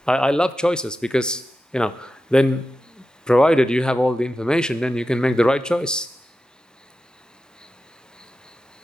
I, I love choices because, you know, then provided you have all the information, then you can make the right choice.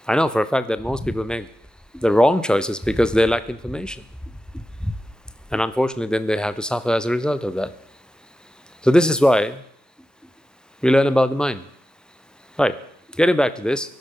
I know for a fact that most people make the wrong choices because they lack information. And unfortunately, then they have to suffer as a result of that. So, this is why we learn about the mind. Right, getting back to this,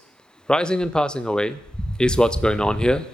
rising and passing away is what's going on here.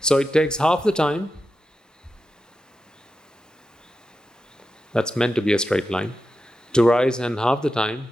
So, it takes half the time, that's meant to be a straight line, to rise, and half the time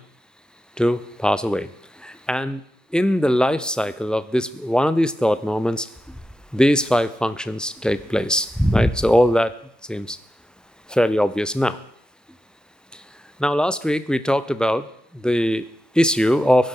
to pass away. And in the life cycle of this one of these thought moments, these five functions take place. Right? So all that seems fairly obvious now. Now, last week we talked about the issue of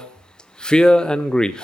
fear and grief.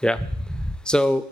Yeah. So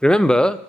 remember,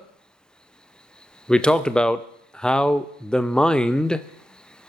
we talked about how the mind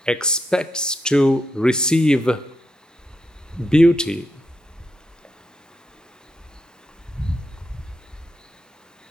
expects to receive beauty.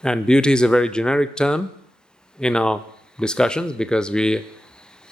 And beauty is a very generic term in our discussions because we,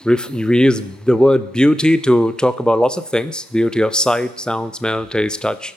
we use the word beauty to talk about lots of things beauty of sight, sound, smell, taste, touch,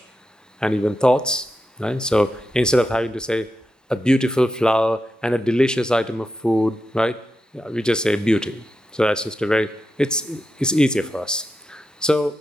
and even thoughts. Right? So instead of having to say a beautiful flower and a delicious item of food, right? We just say beauty. So that's just a very, it's, it's easier for us. So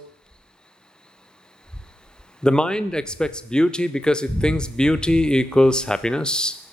the mind expects beauty because it thinks beauty equals happiness.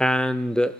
And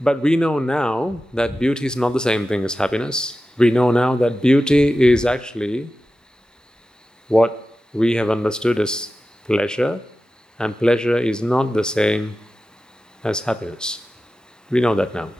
but we know now that beauty is not the same thing as happiness. We know now that beauty is actually what we have understood as pleasure and pleasure is not the same as happiness. We know that now.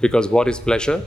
Because what is pleasure?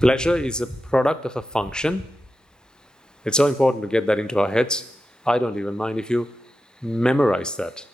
Pleasure is a product of a function. It's so important to get that into our heads. I don't even mind if you memorize that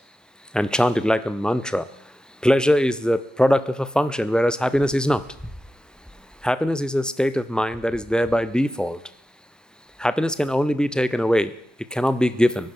and chant it like a mantra. Pleasure is the product of a function, whereas happiness is not. Happiness is a state of mind that is there by default. Happiness can only be taken away, it cannot be given.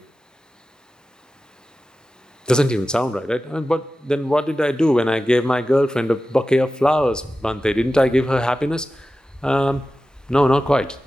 Doesn't even sound right, right? But then what did I do when I gave my girlfriend a bouquet of flowers, Bhante? Didn't I give her happiness? Um, no, not quite.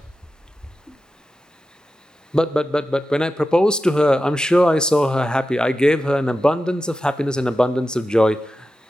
But, but, but, but when I proposed to her, I'm sure I saw her happy. I gave her an abundance of happiness and abundance of joy.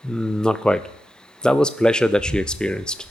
Mm, not quite. That was pleasure that she experienced.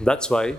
That's why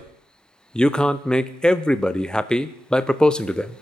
you can't make everybody happy by proposing to them.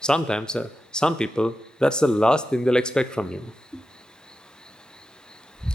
Sometimes, uh, some people, that's the last thing they'll expect from you.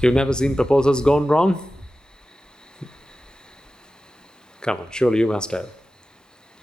You've never seen proposals gone wrong? Come on, surely you must have.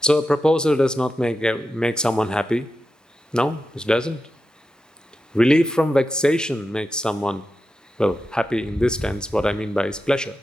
So a proposal does not make, uh, make someone happy. No, it doesn't. Relief from vexation makes someone, well, happy in this sense. What I mean by is pleasure.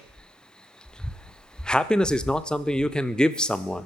Happiness is not something you can give someone.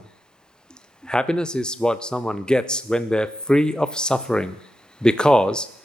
Happiness is what someone gets when they're free of suffering because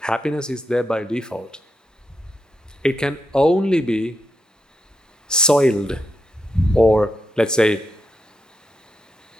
happiness is there by default. It can only be soiled or, let's say,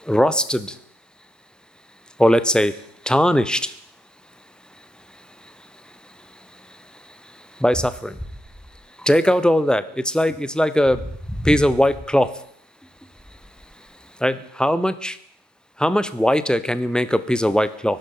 rusted or, let's say, tarnished by suffering. Take out all that. It's like, it's like a piece of white cloth. Right? How much, how much whiter can you make a piece of white cloth?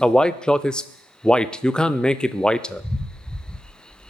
A white cloth is white. You can't make it whiter.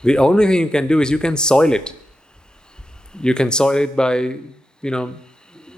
The only thing you can do is you can soil it. You can soil it by, you know,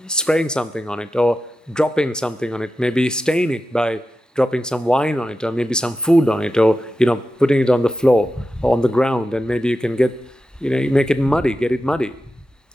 spraying something on it or dropping something on it. Maybe stain it by dropping some wine on it or maybe some food on it or, you know, putting it on the floor or on the ground and maybe you can get you know, make it muddy, get it muddy.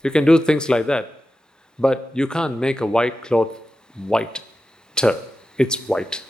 You can do things like that. But you can't make a white cloth white. It's white.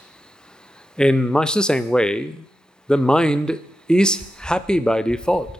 In much the same way, the mind is happy by default.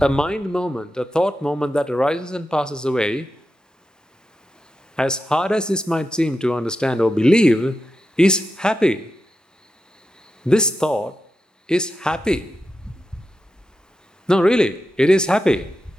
A mind moment, a thought moment that arises and passes away, as hard as this might seem to understand or believe, is happy. This thought is happy. No, really, it is happy.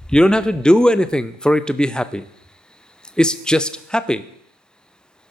You don't have to do anything for it to be happy. It's just happy.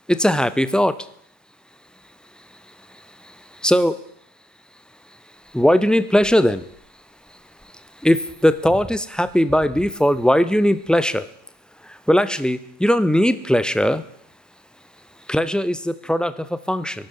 It's a happy thought. So, why do you need pleasure then? If the thought is happy by default, why do you need pleasure? Well, actually, you don't need pleasure. Pleasure is the product of a function.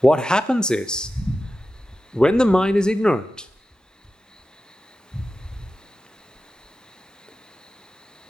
What happens is, when the mind is ignorant.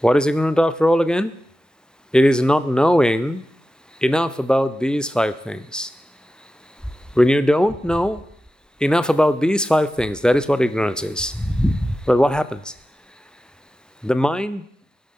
What is ignorant after all again? It is not knowing enough about these five things. When you don't know enough about these five things, that is what ignorance is. But what happens? The mind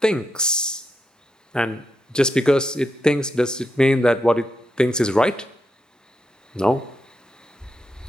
thinks, and just because it thinks, does it mean that what it thinks is right? No.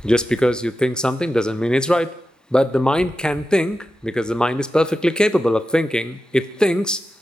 Just because you think something doesn't mean it's right. But the mind can think, because the mind is perfectly capable of thinking. It thinks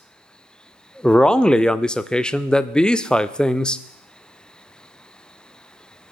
wrongly on this occasion that these five things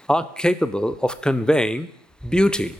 are capable of conveying beauty.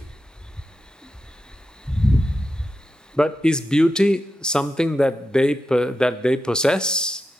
But is beauty something that they, that they possess?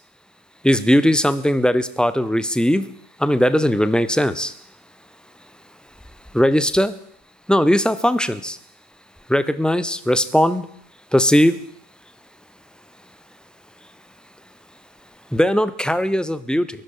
Is beauty something that is part of receive? I mean, that doesn't even make sense register. No, these are functions. Recognize, respond, perceive. They are not carriers of beauty.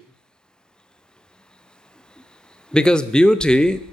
Because beauty,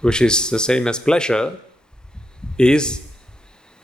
which is the same as pleasure, is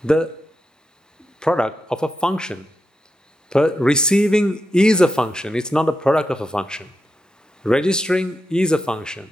the product of a function. Per receiving is a function, it's not a product of a function. Registering is a function.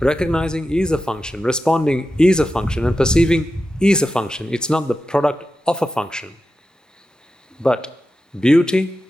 Recognizing is a function, responding is a function, and perceiving is a function. It's not the product of a function. But beauty,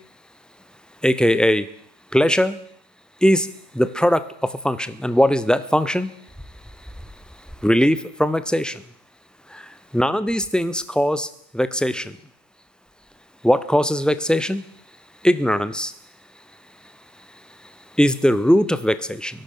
aka pleasure, is the product of a function. And what is that function? Relief from vexation. None of these things cause vexation. What causes vexation? Ignorance is the root of vexation.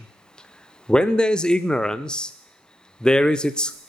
When there is ignorance, there is its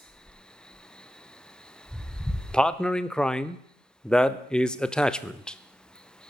partner in crime, that is attachment.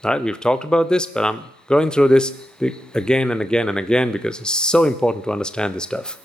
Right? We've talked about this, but I'm going through this again and again and again because it's so important to understand this stuff.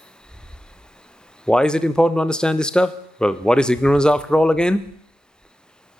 Why is it important to understand this stuff? Well, what is ignorance after all again?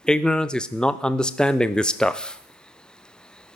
Ignorance is not understanding this stuff.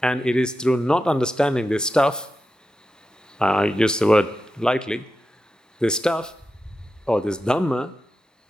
And it is through not understanding this stuff, I use the word lightly, this stuff or this Dhamma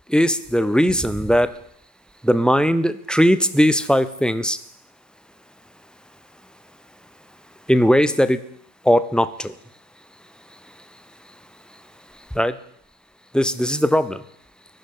is the reason that the mind treats these five things in ways that it ought not to. Right? This, this is the problem.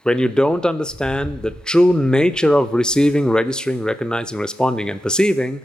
When you don't understand the true nature of receiving, registering, recognizing, responding, and perceiving,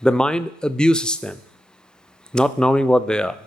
the mind abuses them, not knowing what they are.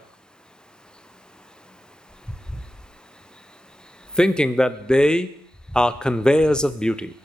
Thinking that they are conveyors of beauty.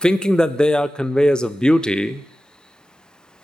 Thinking that they are conveyors of beauty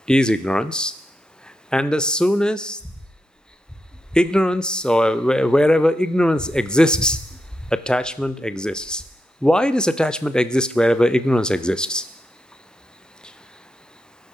is ignorance. And as soon as ignorance or wherever ignorance exists, attachment exists. Why does attachment exist wherever ignorance exists?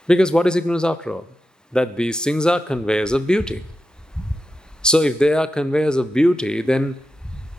Because what is ignorance after all? That these things are conveyors of beauty. So if they are conveyors of beauty, then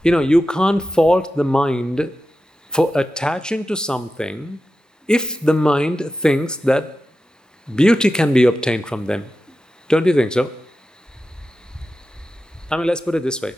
you know, you can't fault the mind for attaching to something if the mind thinks that beauty can be obtained from them. Don't you think so? I mean, let's put it this way.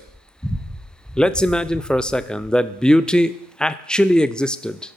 Let's imagine for a second that beauty actually existed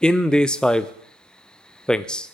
in these five things.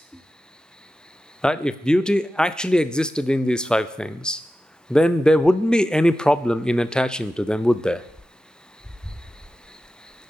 Right? If beauty actually existed in these five things, then there wouldn't be any problem in attaching to them, would there?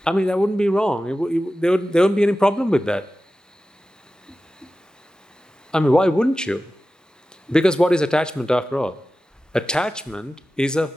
I mean, that wouldn't be wrong. It, it, there, would, there wouldn't be any problem with that. I mean, why wouldn't you? Because what is attachment after all? Attachment is, a,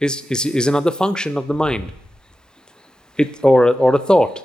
is, is, is another function of the mind it, or, or a thought.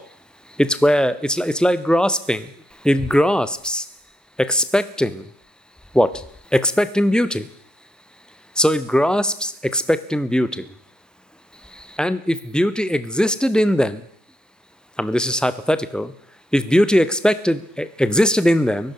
It's where it's like, it's like grasping. It grasps, expecting what? Expecting beauty. So it grasps, expecting beauty. And if beauty existed in them, I mean, this is hypothetical. If beauty expected, existed in them,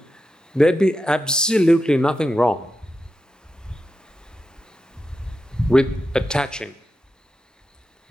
there'd be absolutely nothing wrong with attaching.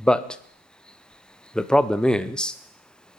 But the problem is,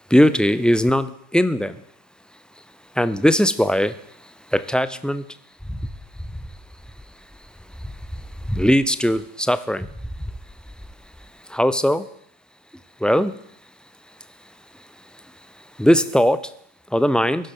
beauty is not in them. And this is why attachment leads to suffering. How so? Well, this thought or the mind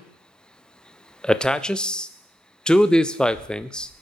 attaches to these five things.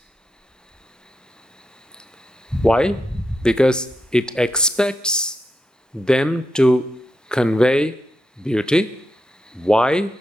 Why? Because it expects them to convey beauty. Why?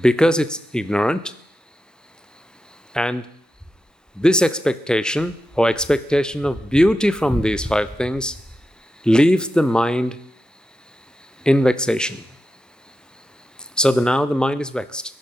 Because it's ignorant. And this expectation or expectation of beauty from these five things leaves the mind in vexation. So the, now the mind is vexed.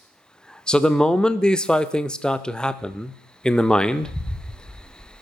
So the moment these five things start to happen in the mind,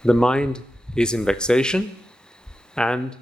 the mind is in vexation and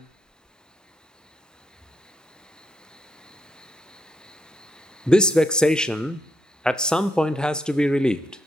this vexation at some point has to be relieved.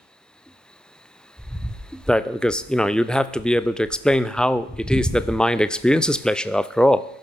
Right, because you know you'd have to be able to explain how it is that the mind experiences pleasure after all.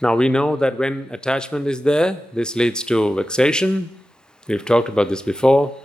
Now we know that when attachment is there, this leads to vexation. We've talked about this before.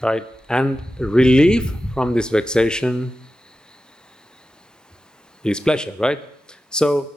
Right? And relief from this vexation is pleasure, right? So,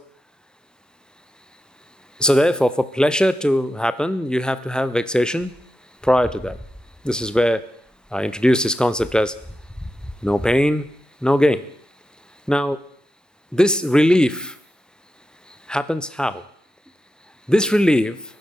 so therefore, for pleasure to happen, you have to have vexation prior to that. This is where I introduced this concept as no pain, no gain. Now, this relief happens how? This relief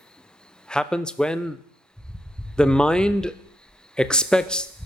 happens when the mind expects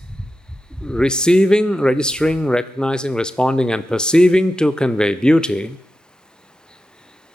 receiving, registering, recognizing, responding, and perceiving to convey beauty,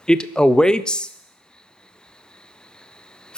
it awaits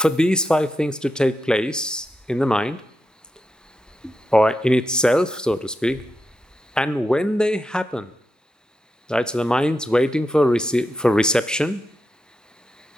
for these five things to take place in the mind or in itself, so to speak. And when they happen, right, so the mind's waiting for, rece- for reception.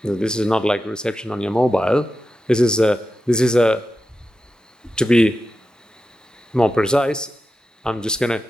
This is not like reception on your mobile. This is a, this is a, to be more precise, I'm just going to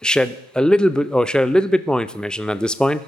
shed a little bit or share a little bit more information at this point.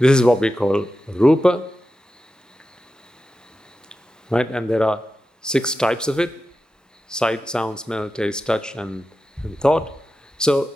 This is what we call rupa, right? And there are six types of it sight, sound, smell, taste, touch, and, and thought. So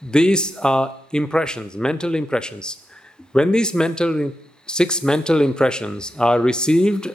these are impressions, mental impressions. When these mental, six mental impressions are received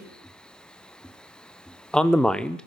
on the mind,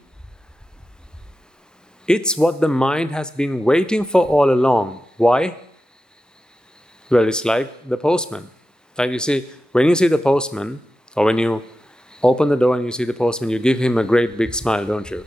it's what the mind has been waiting for all along. Why? Well, it's like the postman. Like you see, when you see the postman, or when you open the door and you see the postman, you give him a great big smile, don't you?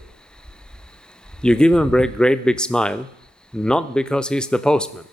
You give him a great big smile, not because he's the postman.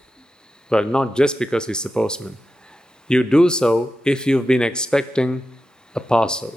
Well, not just because he's the postman. You do so if you've been expecting a parcel.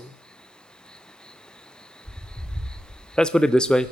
Let's put it this way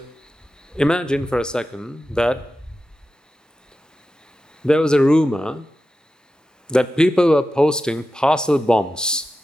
Imagine for a second that there was a rumor that people were posting parcel bombs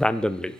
randomly.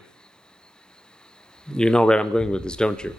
You know where I'm going with this, don't you?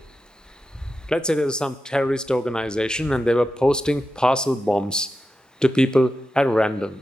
Let's say there was some terrorist organization and they were posting parcel bombs to people at random,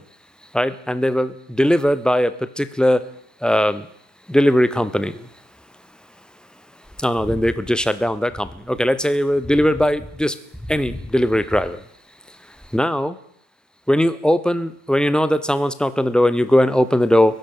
right? And they were delivered by a particular uh, delivery company. No, no, then they could just shut down that company. Okay, let's say it was delivered by just any delivery driver. Now, when you open, when you know that someone's knocked on the door and you go and open the door,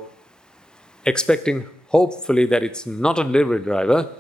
expecting hopefully that it's not a delivery driver,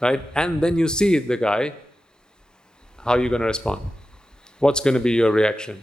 right? And then you see the guy, how are you going to respond? What's going to be your reaction?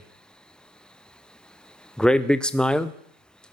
Great big smile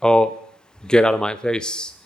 or get out of my face?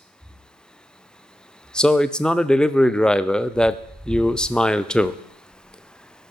So it's not a delivery driver that you smile to.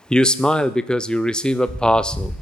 You smile because you receive a parcel,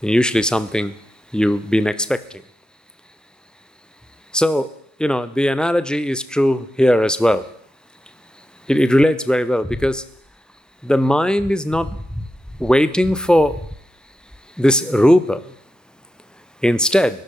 and usually something you've been expecting. So, you know, the analogy is true here as well. It, it relates very well because the mind is not waiting for this rupa. Instead,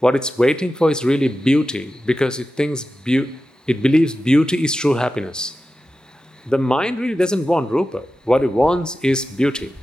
what it's waiting for is really beauty because it thinks beauty it believes beauty is true happiness. The mind really doesn't want rupa. What it wants is beauty.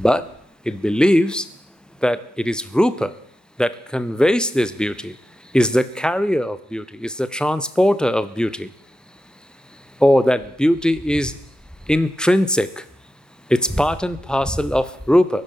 But it believes that it is rupa that conveys this beauty, is the carrier of beauty, is the transporter of beauty. Or that beauty is intrinsic, it's part and parcel of rupa.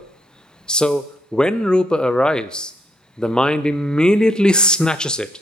So when rupa arrives, the mind immediately snatches it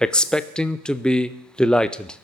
expecting to be delighted,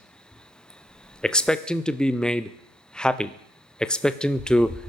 expecting to be made happy, expecting to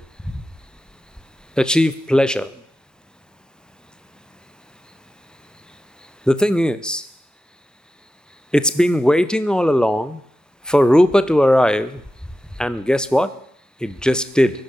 achieve pleasure. The thing is, it's been waiting all along for Rupa to arrive, and guess what? It just did.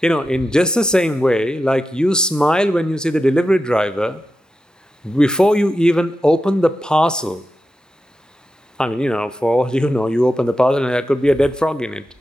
You know, in just the same way, like you smile when you see the delivery driver, before you even open the parcel, I mean, you know, for all you know, you open the parcel and there could be a dead frog in it,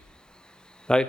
right?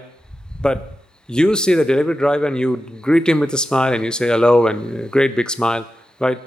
But you see the delivery driver and you greet him with a smile and you say hello and a great big smile, right?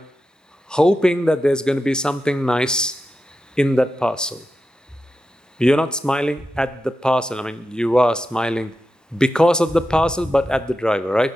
Hoping that there's going to be something nice in that parcel. You're not smiling at the parcel. I mean, you are smiling because of the parcel, but at the driver, right?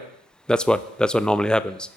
That's what that's what normally happens.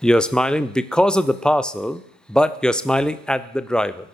You're smiling because of the parcel, but you're smiling at the driver.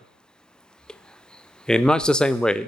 In much the same way,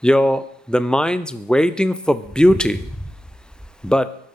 your the mind's waiting for beauty, but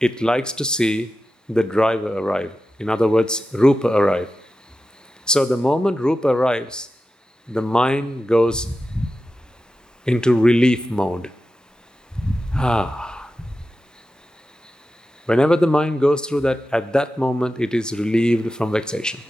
it likes to see the driver arrive. In other words, Rupa arrive. So the moment Rupa arrives, the mind goes into relief mode. Ah, Whenever the mind goes through that, at that moment it is relieved from vexation.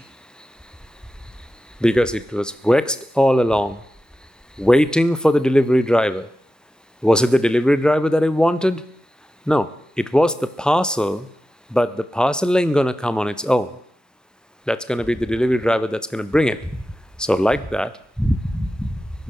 Because it was vexed all along, waiting for the delivery driver. Was it the delivery driver that I wanted? No, it was the parcel, but the parcel ain't gonna come on its own. That's to be the delivery driver that's to bring it. So, like that,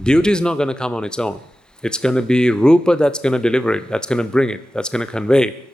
beauty is not to come on its own. It's to be Rupa that's to deliver it, that's to bring it, that's to convey.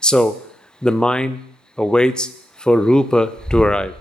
So, the mind awaits for Rupa to arrive.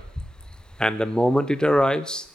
And the moment it arrives,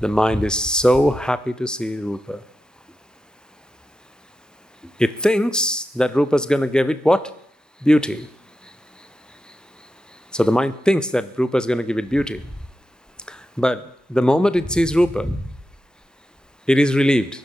the mind is so happy to see Rupa. It thinks that Rupa is going to give it what? Beauty. So the mind thinks that Rupa is going to give it beauty. But the moment it sees Rupa, it is relieved.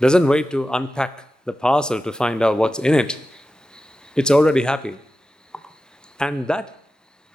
Doesn't wait to unpack the parcel to find out what's in it. It's already happy. And that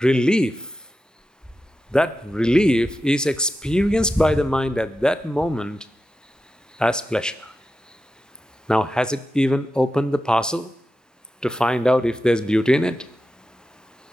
relief, that relief is experienced by the mind at that moment as pleasure. Now, has it even opened the parcel to find out if there's beauty in it?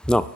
No.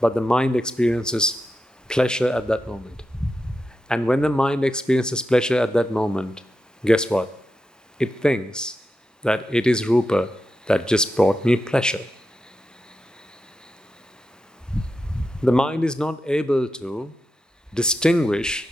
But the mind experiences pleasure at that moment. And when the mind experiences pleasure at that moment, guess what? It thinks that it is Rupa that just brought me pleasure. The mind is not able to distinguish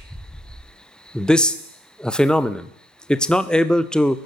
this phenomenon. It's not able to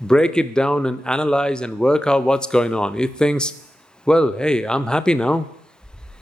break it down and analyze and work out what's going on. It thinks, well, hey, I'm happy now.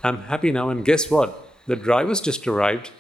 I'm happy now, and guess what? The driver's just arrived.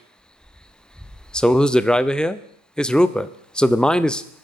So, who's the driver here? It's Rupa. So, the mind is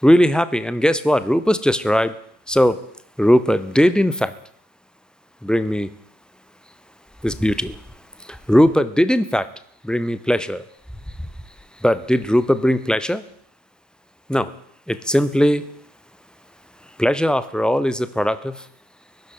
really happy, and guess what? Rupa's just arrived. So, Rupa did, in fact, bring me this beauty. Rupa did, in fact, bring me pleasure. But did Rupa bring pleasure? No. It simply, pleasure after all is a product of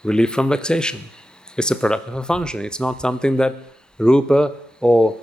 relief from vexation. It's a product of a function. It's not something that Rupa or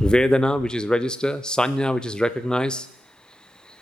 Vedana, which is register, Sanya, which is recognize,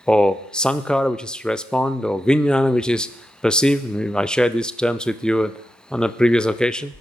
or Sankara, which is respond, or Vijnana, which is perceive. I shared these terms with you on a previous occasion,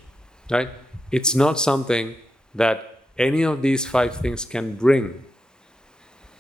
right? It's not something that any of these five things can bring.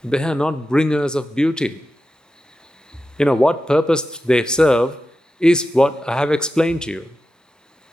They are not bringers of beauty. You know, what purpose they serve is what I have explained to you.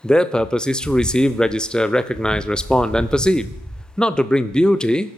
Their purpose is to receive, register, recognize, respond, and perceive, not to bring beauty.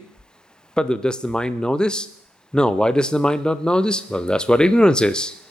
But does the mind know this? No. Why does the mind not know this? Well, that's what ignorance is.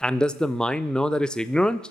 And does the mind know that it's ignorant?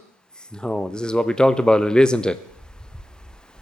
No, this is what we talked about earlier, isn't it?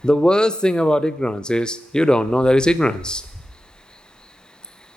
The worst thing about ignorance is you don't know that it's ignorance.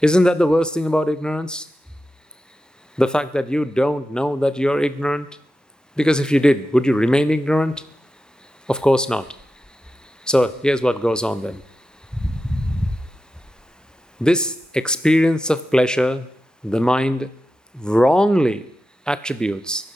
Isn't that the worst thing about ignorance? The fact that you don't know that you're ignorant? Because if you did, would you remain ignorant? Of course not. So here's what goes on then. This experience of pleasure, the mind wrongly attributes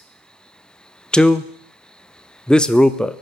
to this rupa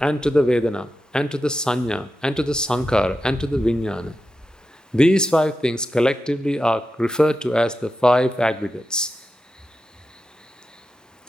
and to the Vedana and to the Sanya and to the Sankara and to the Vijnana. These five things collectively are referred to as the five aggregates,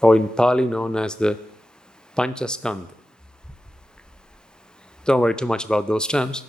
or in Pali known as the Panchaskandha. Don't worry too much about those terms,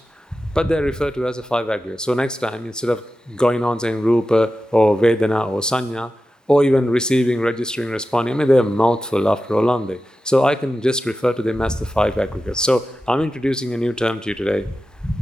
but they're referred to as the five aggregates. So next time, instead of going on saying Rupa or Vedana or Sanya, or even receiving, registering, responding. I mean, they're mouthful after all, aren't they? So I can just refer to them as the five aggregates. So I'm introducing a new term to you today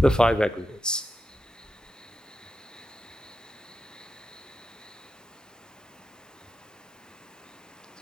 the five aggregates.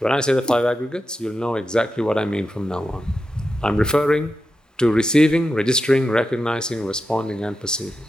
When I say the five aggregates, you'll know exactly what I mean from now on. I'm referring to receiving, registering, recognizing, responding, and perceiving.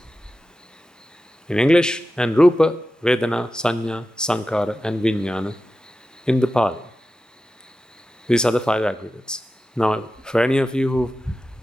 In English, and Rupa Vedana, Sanya, Sankara, and Vijnana in the Pali. These are the five aggregates. Now, for any of you who've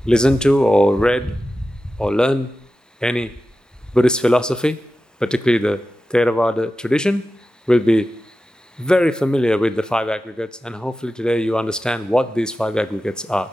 listened to or read or learned any Buddhist philosophy, particularly the Theravada tradition, will be very familiar with the five aggregates, and hopefully today you understand what these five aggregates are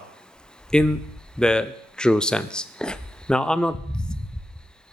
in their true sense. Now, I'm not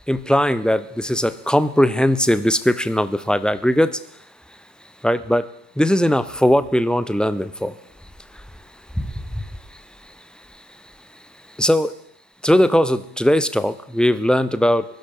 implying that this is a comprehensive description of the five aggregates, right? But this is enough for what we'll want to learn them for. So, through the course of today's talk, we've learned about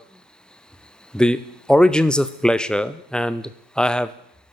the origins of pleasure, and I have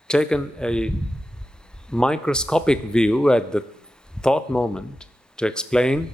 taken a microscopic view at the thought moment to explain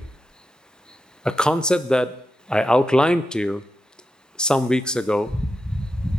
a concept that I outlined to you some weeks ago,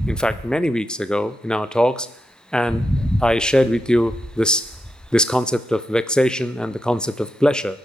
in fact, many weeks ago in our talks, and I shared with you this, this concept of vexation and the concept of pleasure.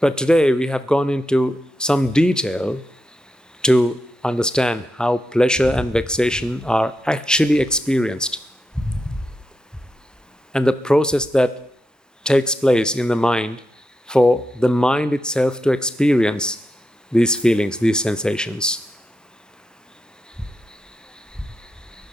But today we have gone into some detail to understand how pleasure and vexation are actually experienced and the process that takes place in the mind for the mind itself to experience these feelings, these sensations.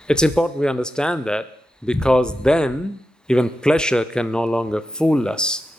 It's important we understand that because then even pleasure can no longer fool us.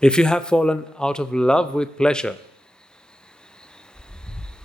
If you have fallen out of love with pleasure,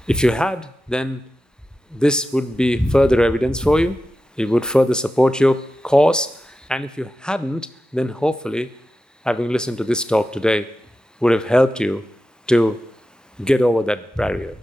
if you had, then this would be further evidence for you. It would further support your cause. And if you hadn't, then hopefully, having listened to this talk today would have helped you to get over that barrier.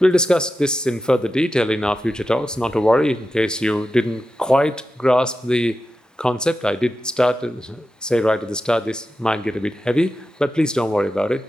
We'll discuss this in further detail in our future talks, not to worry in case you didn't quite grasp the concept. I did start to say right at the start this might get a bit heavy, but please don't worry about it.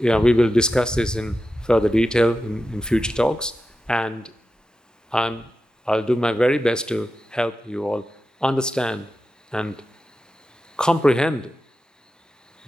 Yeah, we will discuss this in further detail in, in future talks, and I'm, I'll do my very best to help you all understand and comprehend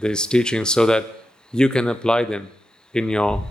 these teachings so that you can apply them in your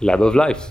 lab of life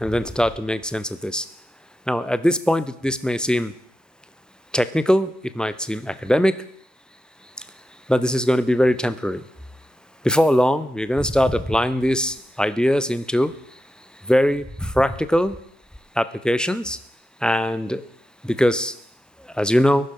and then start to make sense of this. Now, at this point, this may seem technical, it might seem academic, but this is going to be very temporary. Before long, we're going to start applying these ideas into very practical applications, and because, as you know,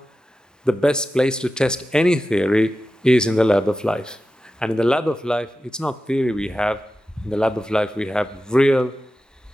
the best place to test any theory is in the lab of life. And in the lab of life, it's not theory we have, in the lab of life, we have real,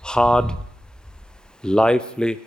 hard, lively,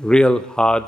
real hard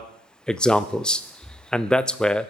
examples. And that's where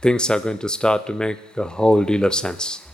things are going to start to make a whole deal of sense.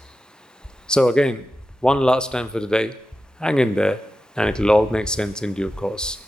So, again, one last time for today, hang in there, and it'll all make sense in due course.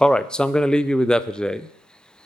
All right, so I'm going to leave you with that for today.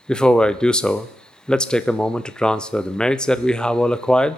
Before I do so, let's take a moment to transfer the merits that we have all acquired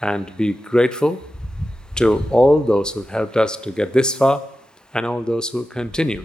and be grateful to all those who've helped us to get this far and all those who continue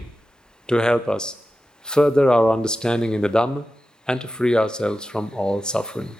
to help us further our understanding in the Dhamma and to free ourselves from all suffering.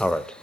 All right.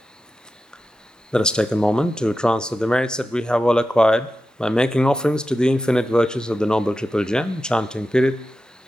Let us take a moment to transfer the merits that we have all acquired by making offerings to the infinite virtues of the Noble Triple Gem, chanting Pirit,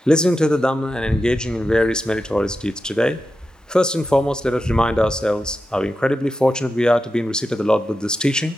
listening to the Dhamma, and engaging in various meritorious deeds today. First and foremost, let us remind ourselves how incredibly fortunate we are to be in receipt of the Lord Buddha's teaching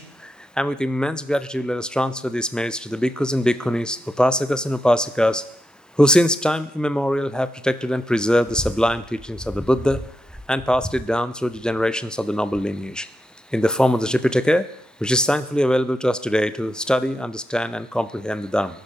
and with immense gratitude, let us transfer these merits to the bhikkhus and bhikkhunis, upasakas and upasikas, who since time immemorial have protected and preserved the sublime teachings of the Buddha and passed it down through the generations of the noble lineage, in the form of the Tripitaka, which is thankfully available to us today to study, understand, and comprehend the Dharma.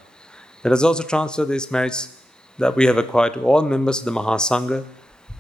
Let us also transfer these merits that we have acquired to all members of the Mahasangha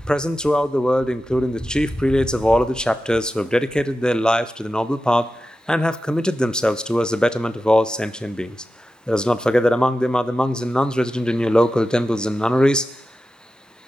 present throughout the world, including the chief prelates of all of the chapters who have dedicated their lives to the noble path and have committed themselves towards the betterment of all sentient beings. Let us not forget that among them are the monks and nuns resident in your local temples and nunneries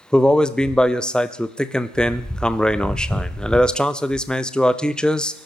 who have always been by your side through thick and thin, come rain or shine. And let us transfer these merits to our teachers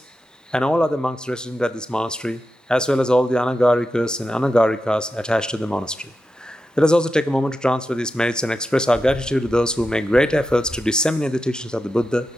and all other monks resident at this monastery, as well as all the anagarikas and anagarikas attached to the monastery. Let us also take a moment to transfer these merits and express our gratitude to those who make great efforts to disseminate the teachings of the Buddha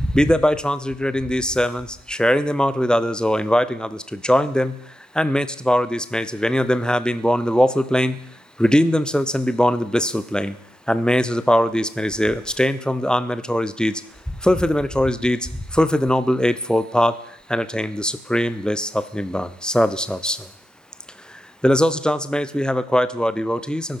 be that by transliterating these sermons, sharing them out with others, or inviting others to join them, and may to the power of these merits, if any of them have been born in the woeful plane, redeem themselves and be born in the blissful plane, and may to the power of these merits they abstain from the unmeritorious deeds, fulfill the meritorious deeds, fulfill the noble eightfold path, and attain the supreme bliss of Nibbana. Sadhu, sadhu, sadhu. Also transfer merits we have acquired to our devotees and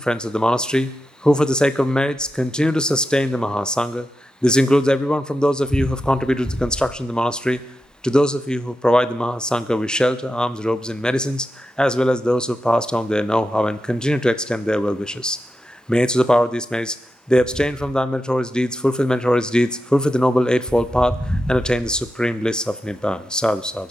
friends of the monastery, who, for the sake of merits, continue to sustain the Mahasangha this includes everyone from those of you who have contributed to the construction of the monastery to those of you who provide the Mahasangha with shelter, alms, robes, and medicines, as well as those who passed on their know how and continue to extend their well wishes. May, it through the power of these merits, they abstain from the unmeritorious deeds, fulfill meritorious deeds, fulfill the noble eightfold path, and attain the supreme bliss of Nibbana. Sadhu, sadhu,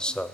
sadhu.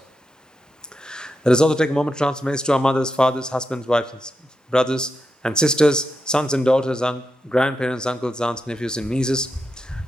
Let us also take a moment to transfer merits to our mothers, fathers, husbands, wives, brothers, and sisters, sons and daughters, grandparents, uncles, aunts, nephews, and nieces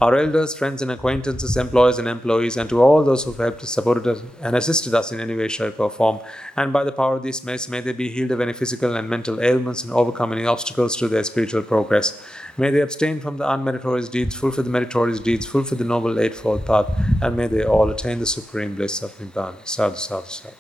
our elders, friends, and acquaintances, employers and employees, and to all those who've helped, supported us, and assisted us in any way, shape, or form. And by the power of these merits, may they be healed of any physical and mental ailments and overcome any obstacles to their spiritual progress. May they abstain from the unmeritorious deeds, fulfill the meritorious deeds, fulfill the noble eightfold path, and may they all attain the supreme bliss of Nibbana. Sadhu, sadhu, sadhu.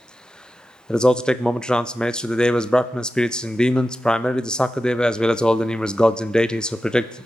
Let us also take a moment to transmit to the Devas, Brahmanas, spirits, and demons, primarily the Sakadeva, as well as all the numerous gods and deities who protect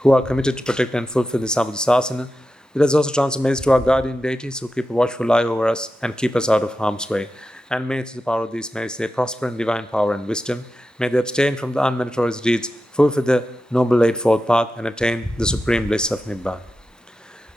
who are committed to protect and fulfill the Sambuddhasasana. Let us also transmit to our guardian deities who keep a watchful eye over us and keep us out of harm's way. And may through the power of these merits they prosper in divine power and wisdom. May they abstain from the unmeritorious deeds, fulfill the noble eightfold path, and attain the supreme bliss of Nibbana.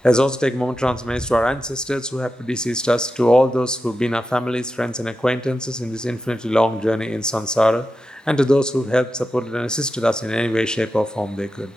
Let us also take a moment to to our ancestors who have predeceased us, to all those who have been our families, friends, and acquaintances in this infinitely long journey in samsara, and to those who have helped, supported, and assisted us in any way, shape, or form they could.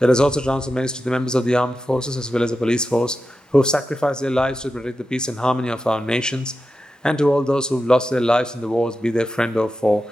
Let us also transfer messages to the members of the armed forces as well as the police force who have sacrificed their lives to protect the peace and harmony of our nations, and to all those who have lost their lives in the wars, be they friend or foe.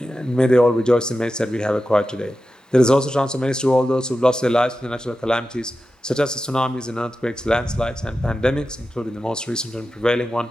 And may they all rejoice in the message that we have acquired today. There is also transfer to all those who have lost their lives the natural calamities, such as tsunamis and earthquakes, landslides, and pandemics, including the most recent and prevailing one.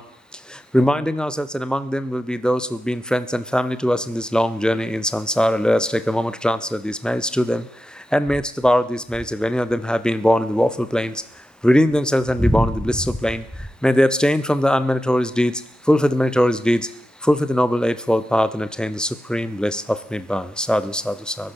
Reminding ourselves that among them will be those who've been friends and family to us in this long journey in samsara. Let us take a moment to transfer these messages to them and may to the power of these merits, if any of them have been born in the woeful planes, redeem themselves and be born in the blissful plane. may they abstain from the unmeritorious deeds, fulfill the meritorious deeds, fulfill the noble eightfold path, and attain the supreme bliss of Nibbana. Sadhu, sadhu, sadhu.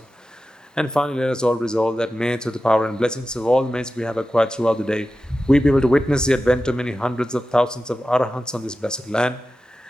And finally, let us all resolve that may, through the power and blessings of all the merits we have acquired throughout the day, we be able to witness the advent of many hundreds of thousands of arahants on this blessed land.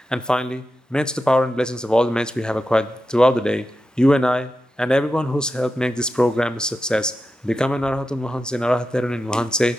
And finally, may, through the power and blessings of all the merits we have acquired throughout the day, you and I, and everyone who's helped make this program a success become an Arahatul Mahanse, an Arahateran in Mahanse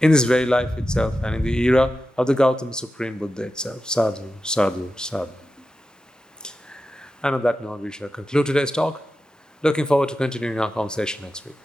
in this very life itself and in the era of the Gautama Supreme Buddha itself. Sadhu, sadhu, sadhu. And on that note, we shall conclude today's talk. Looking forward to continuing our conversation next week.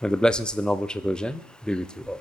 May the blessings of the Noble Triple Gem be with you all.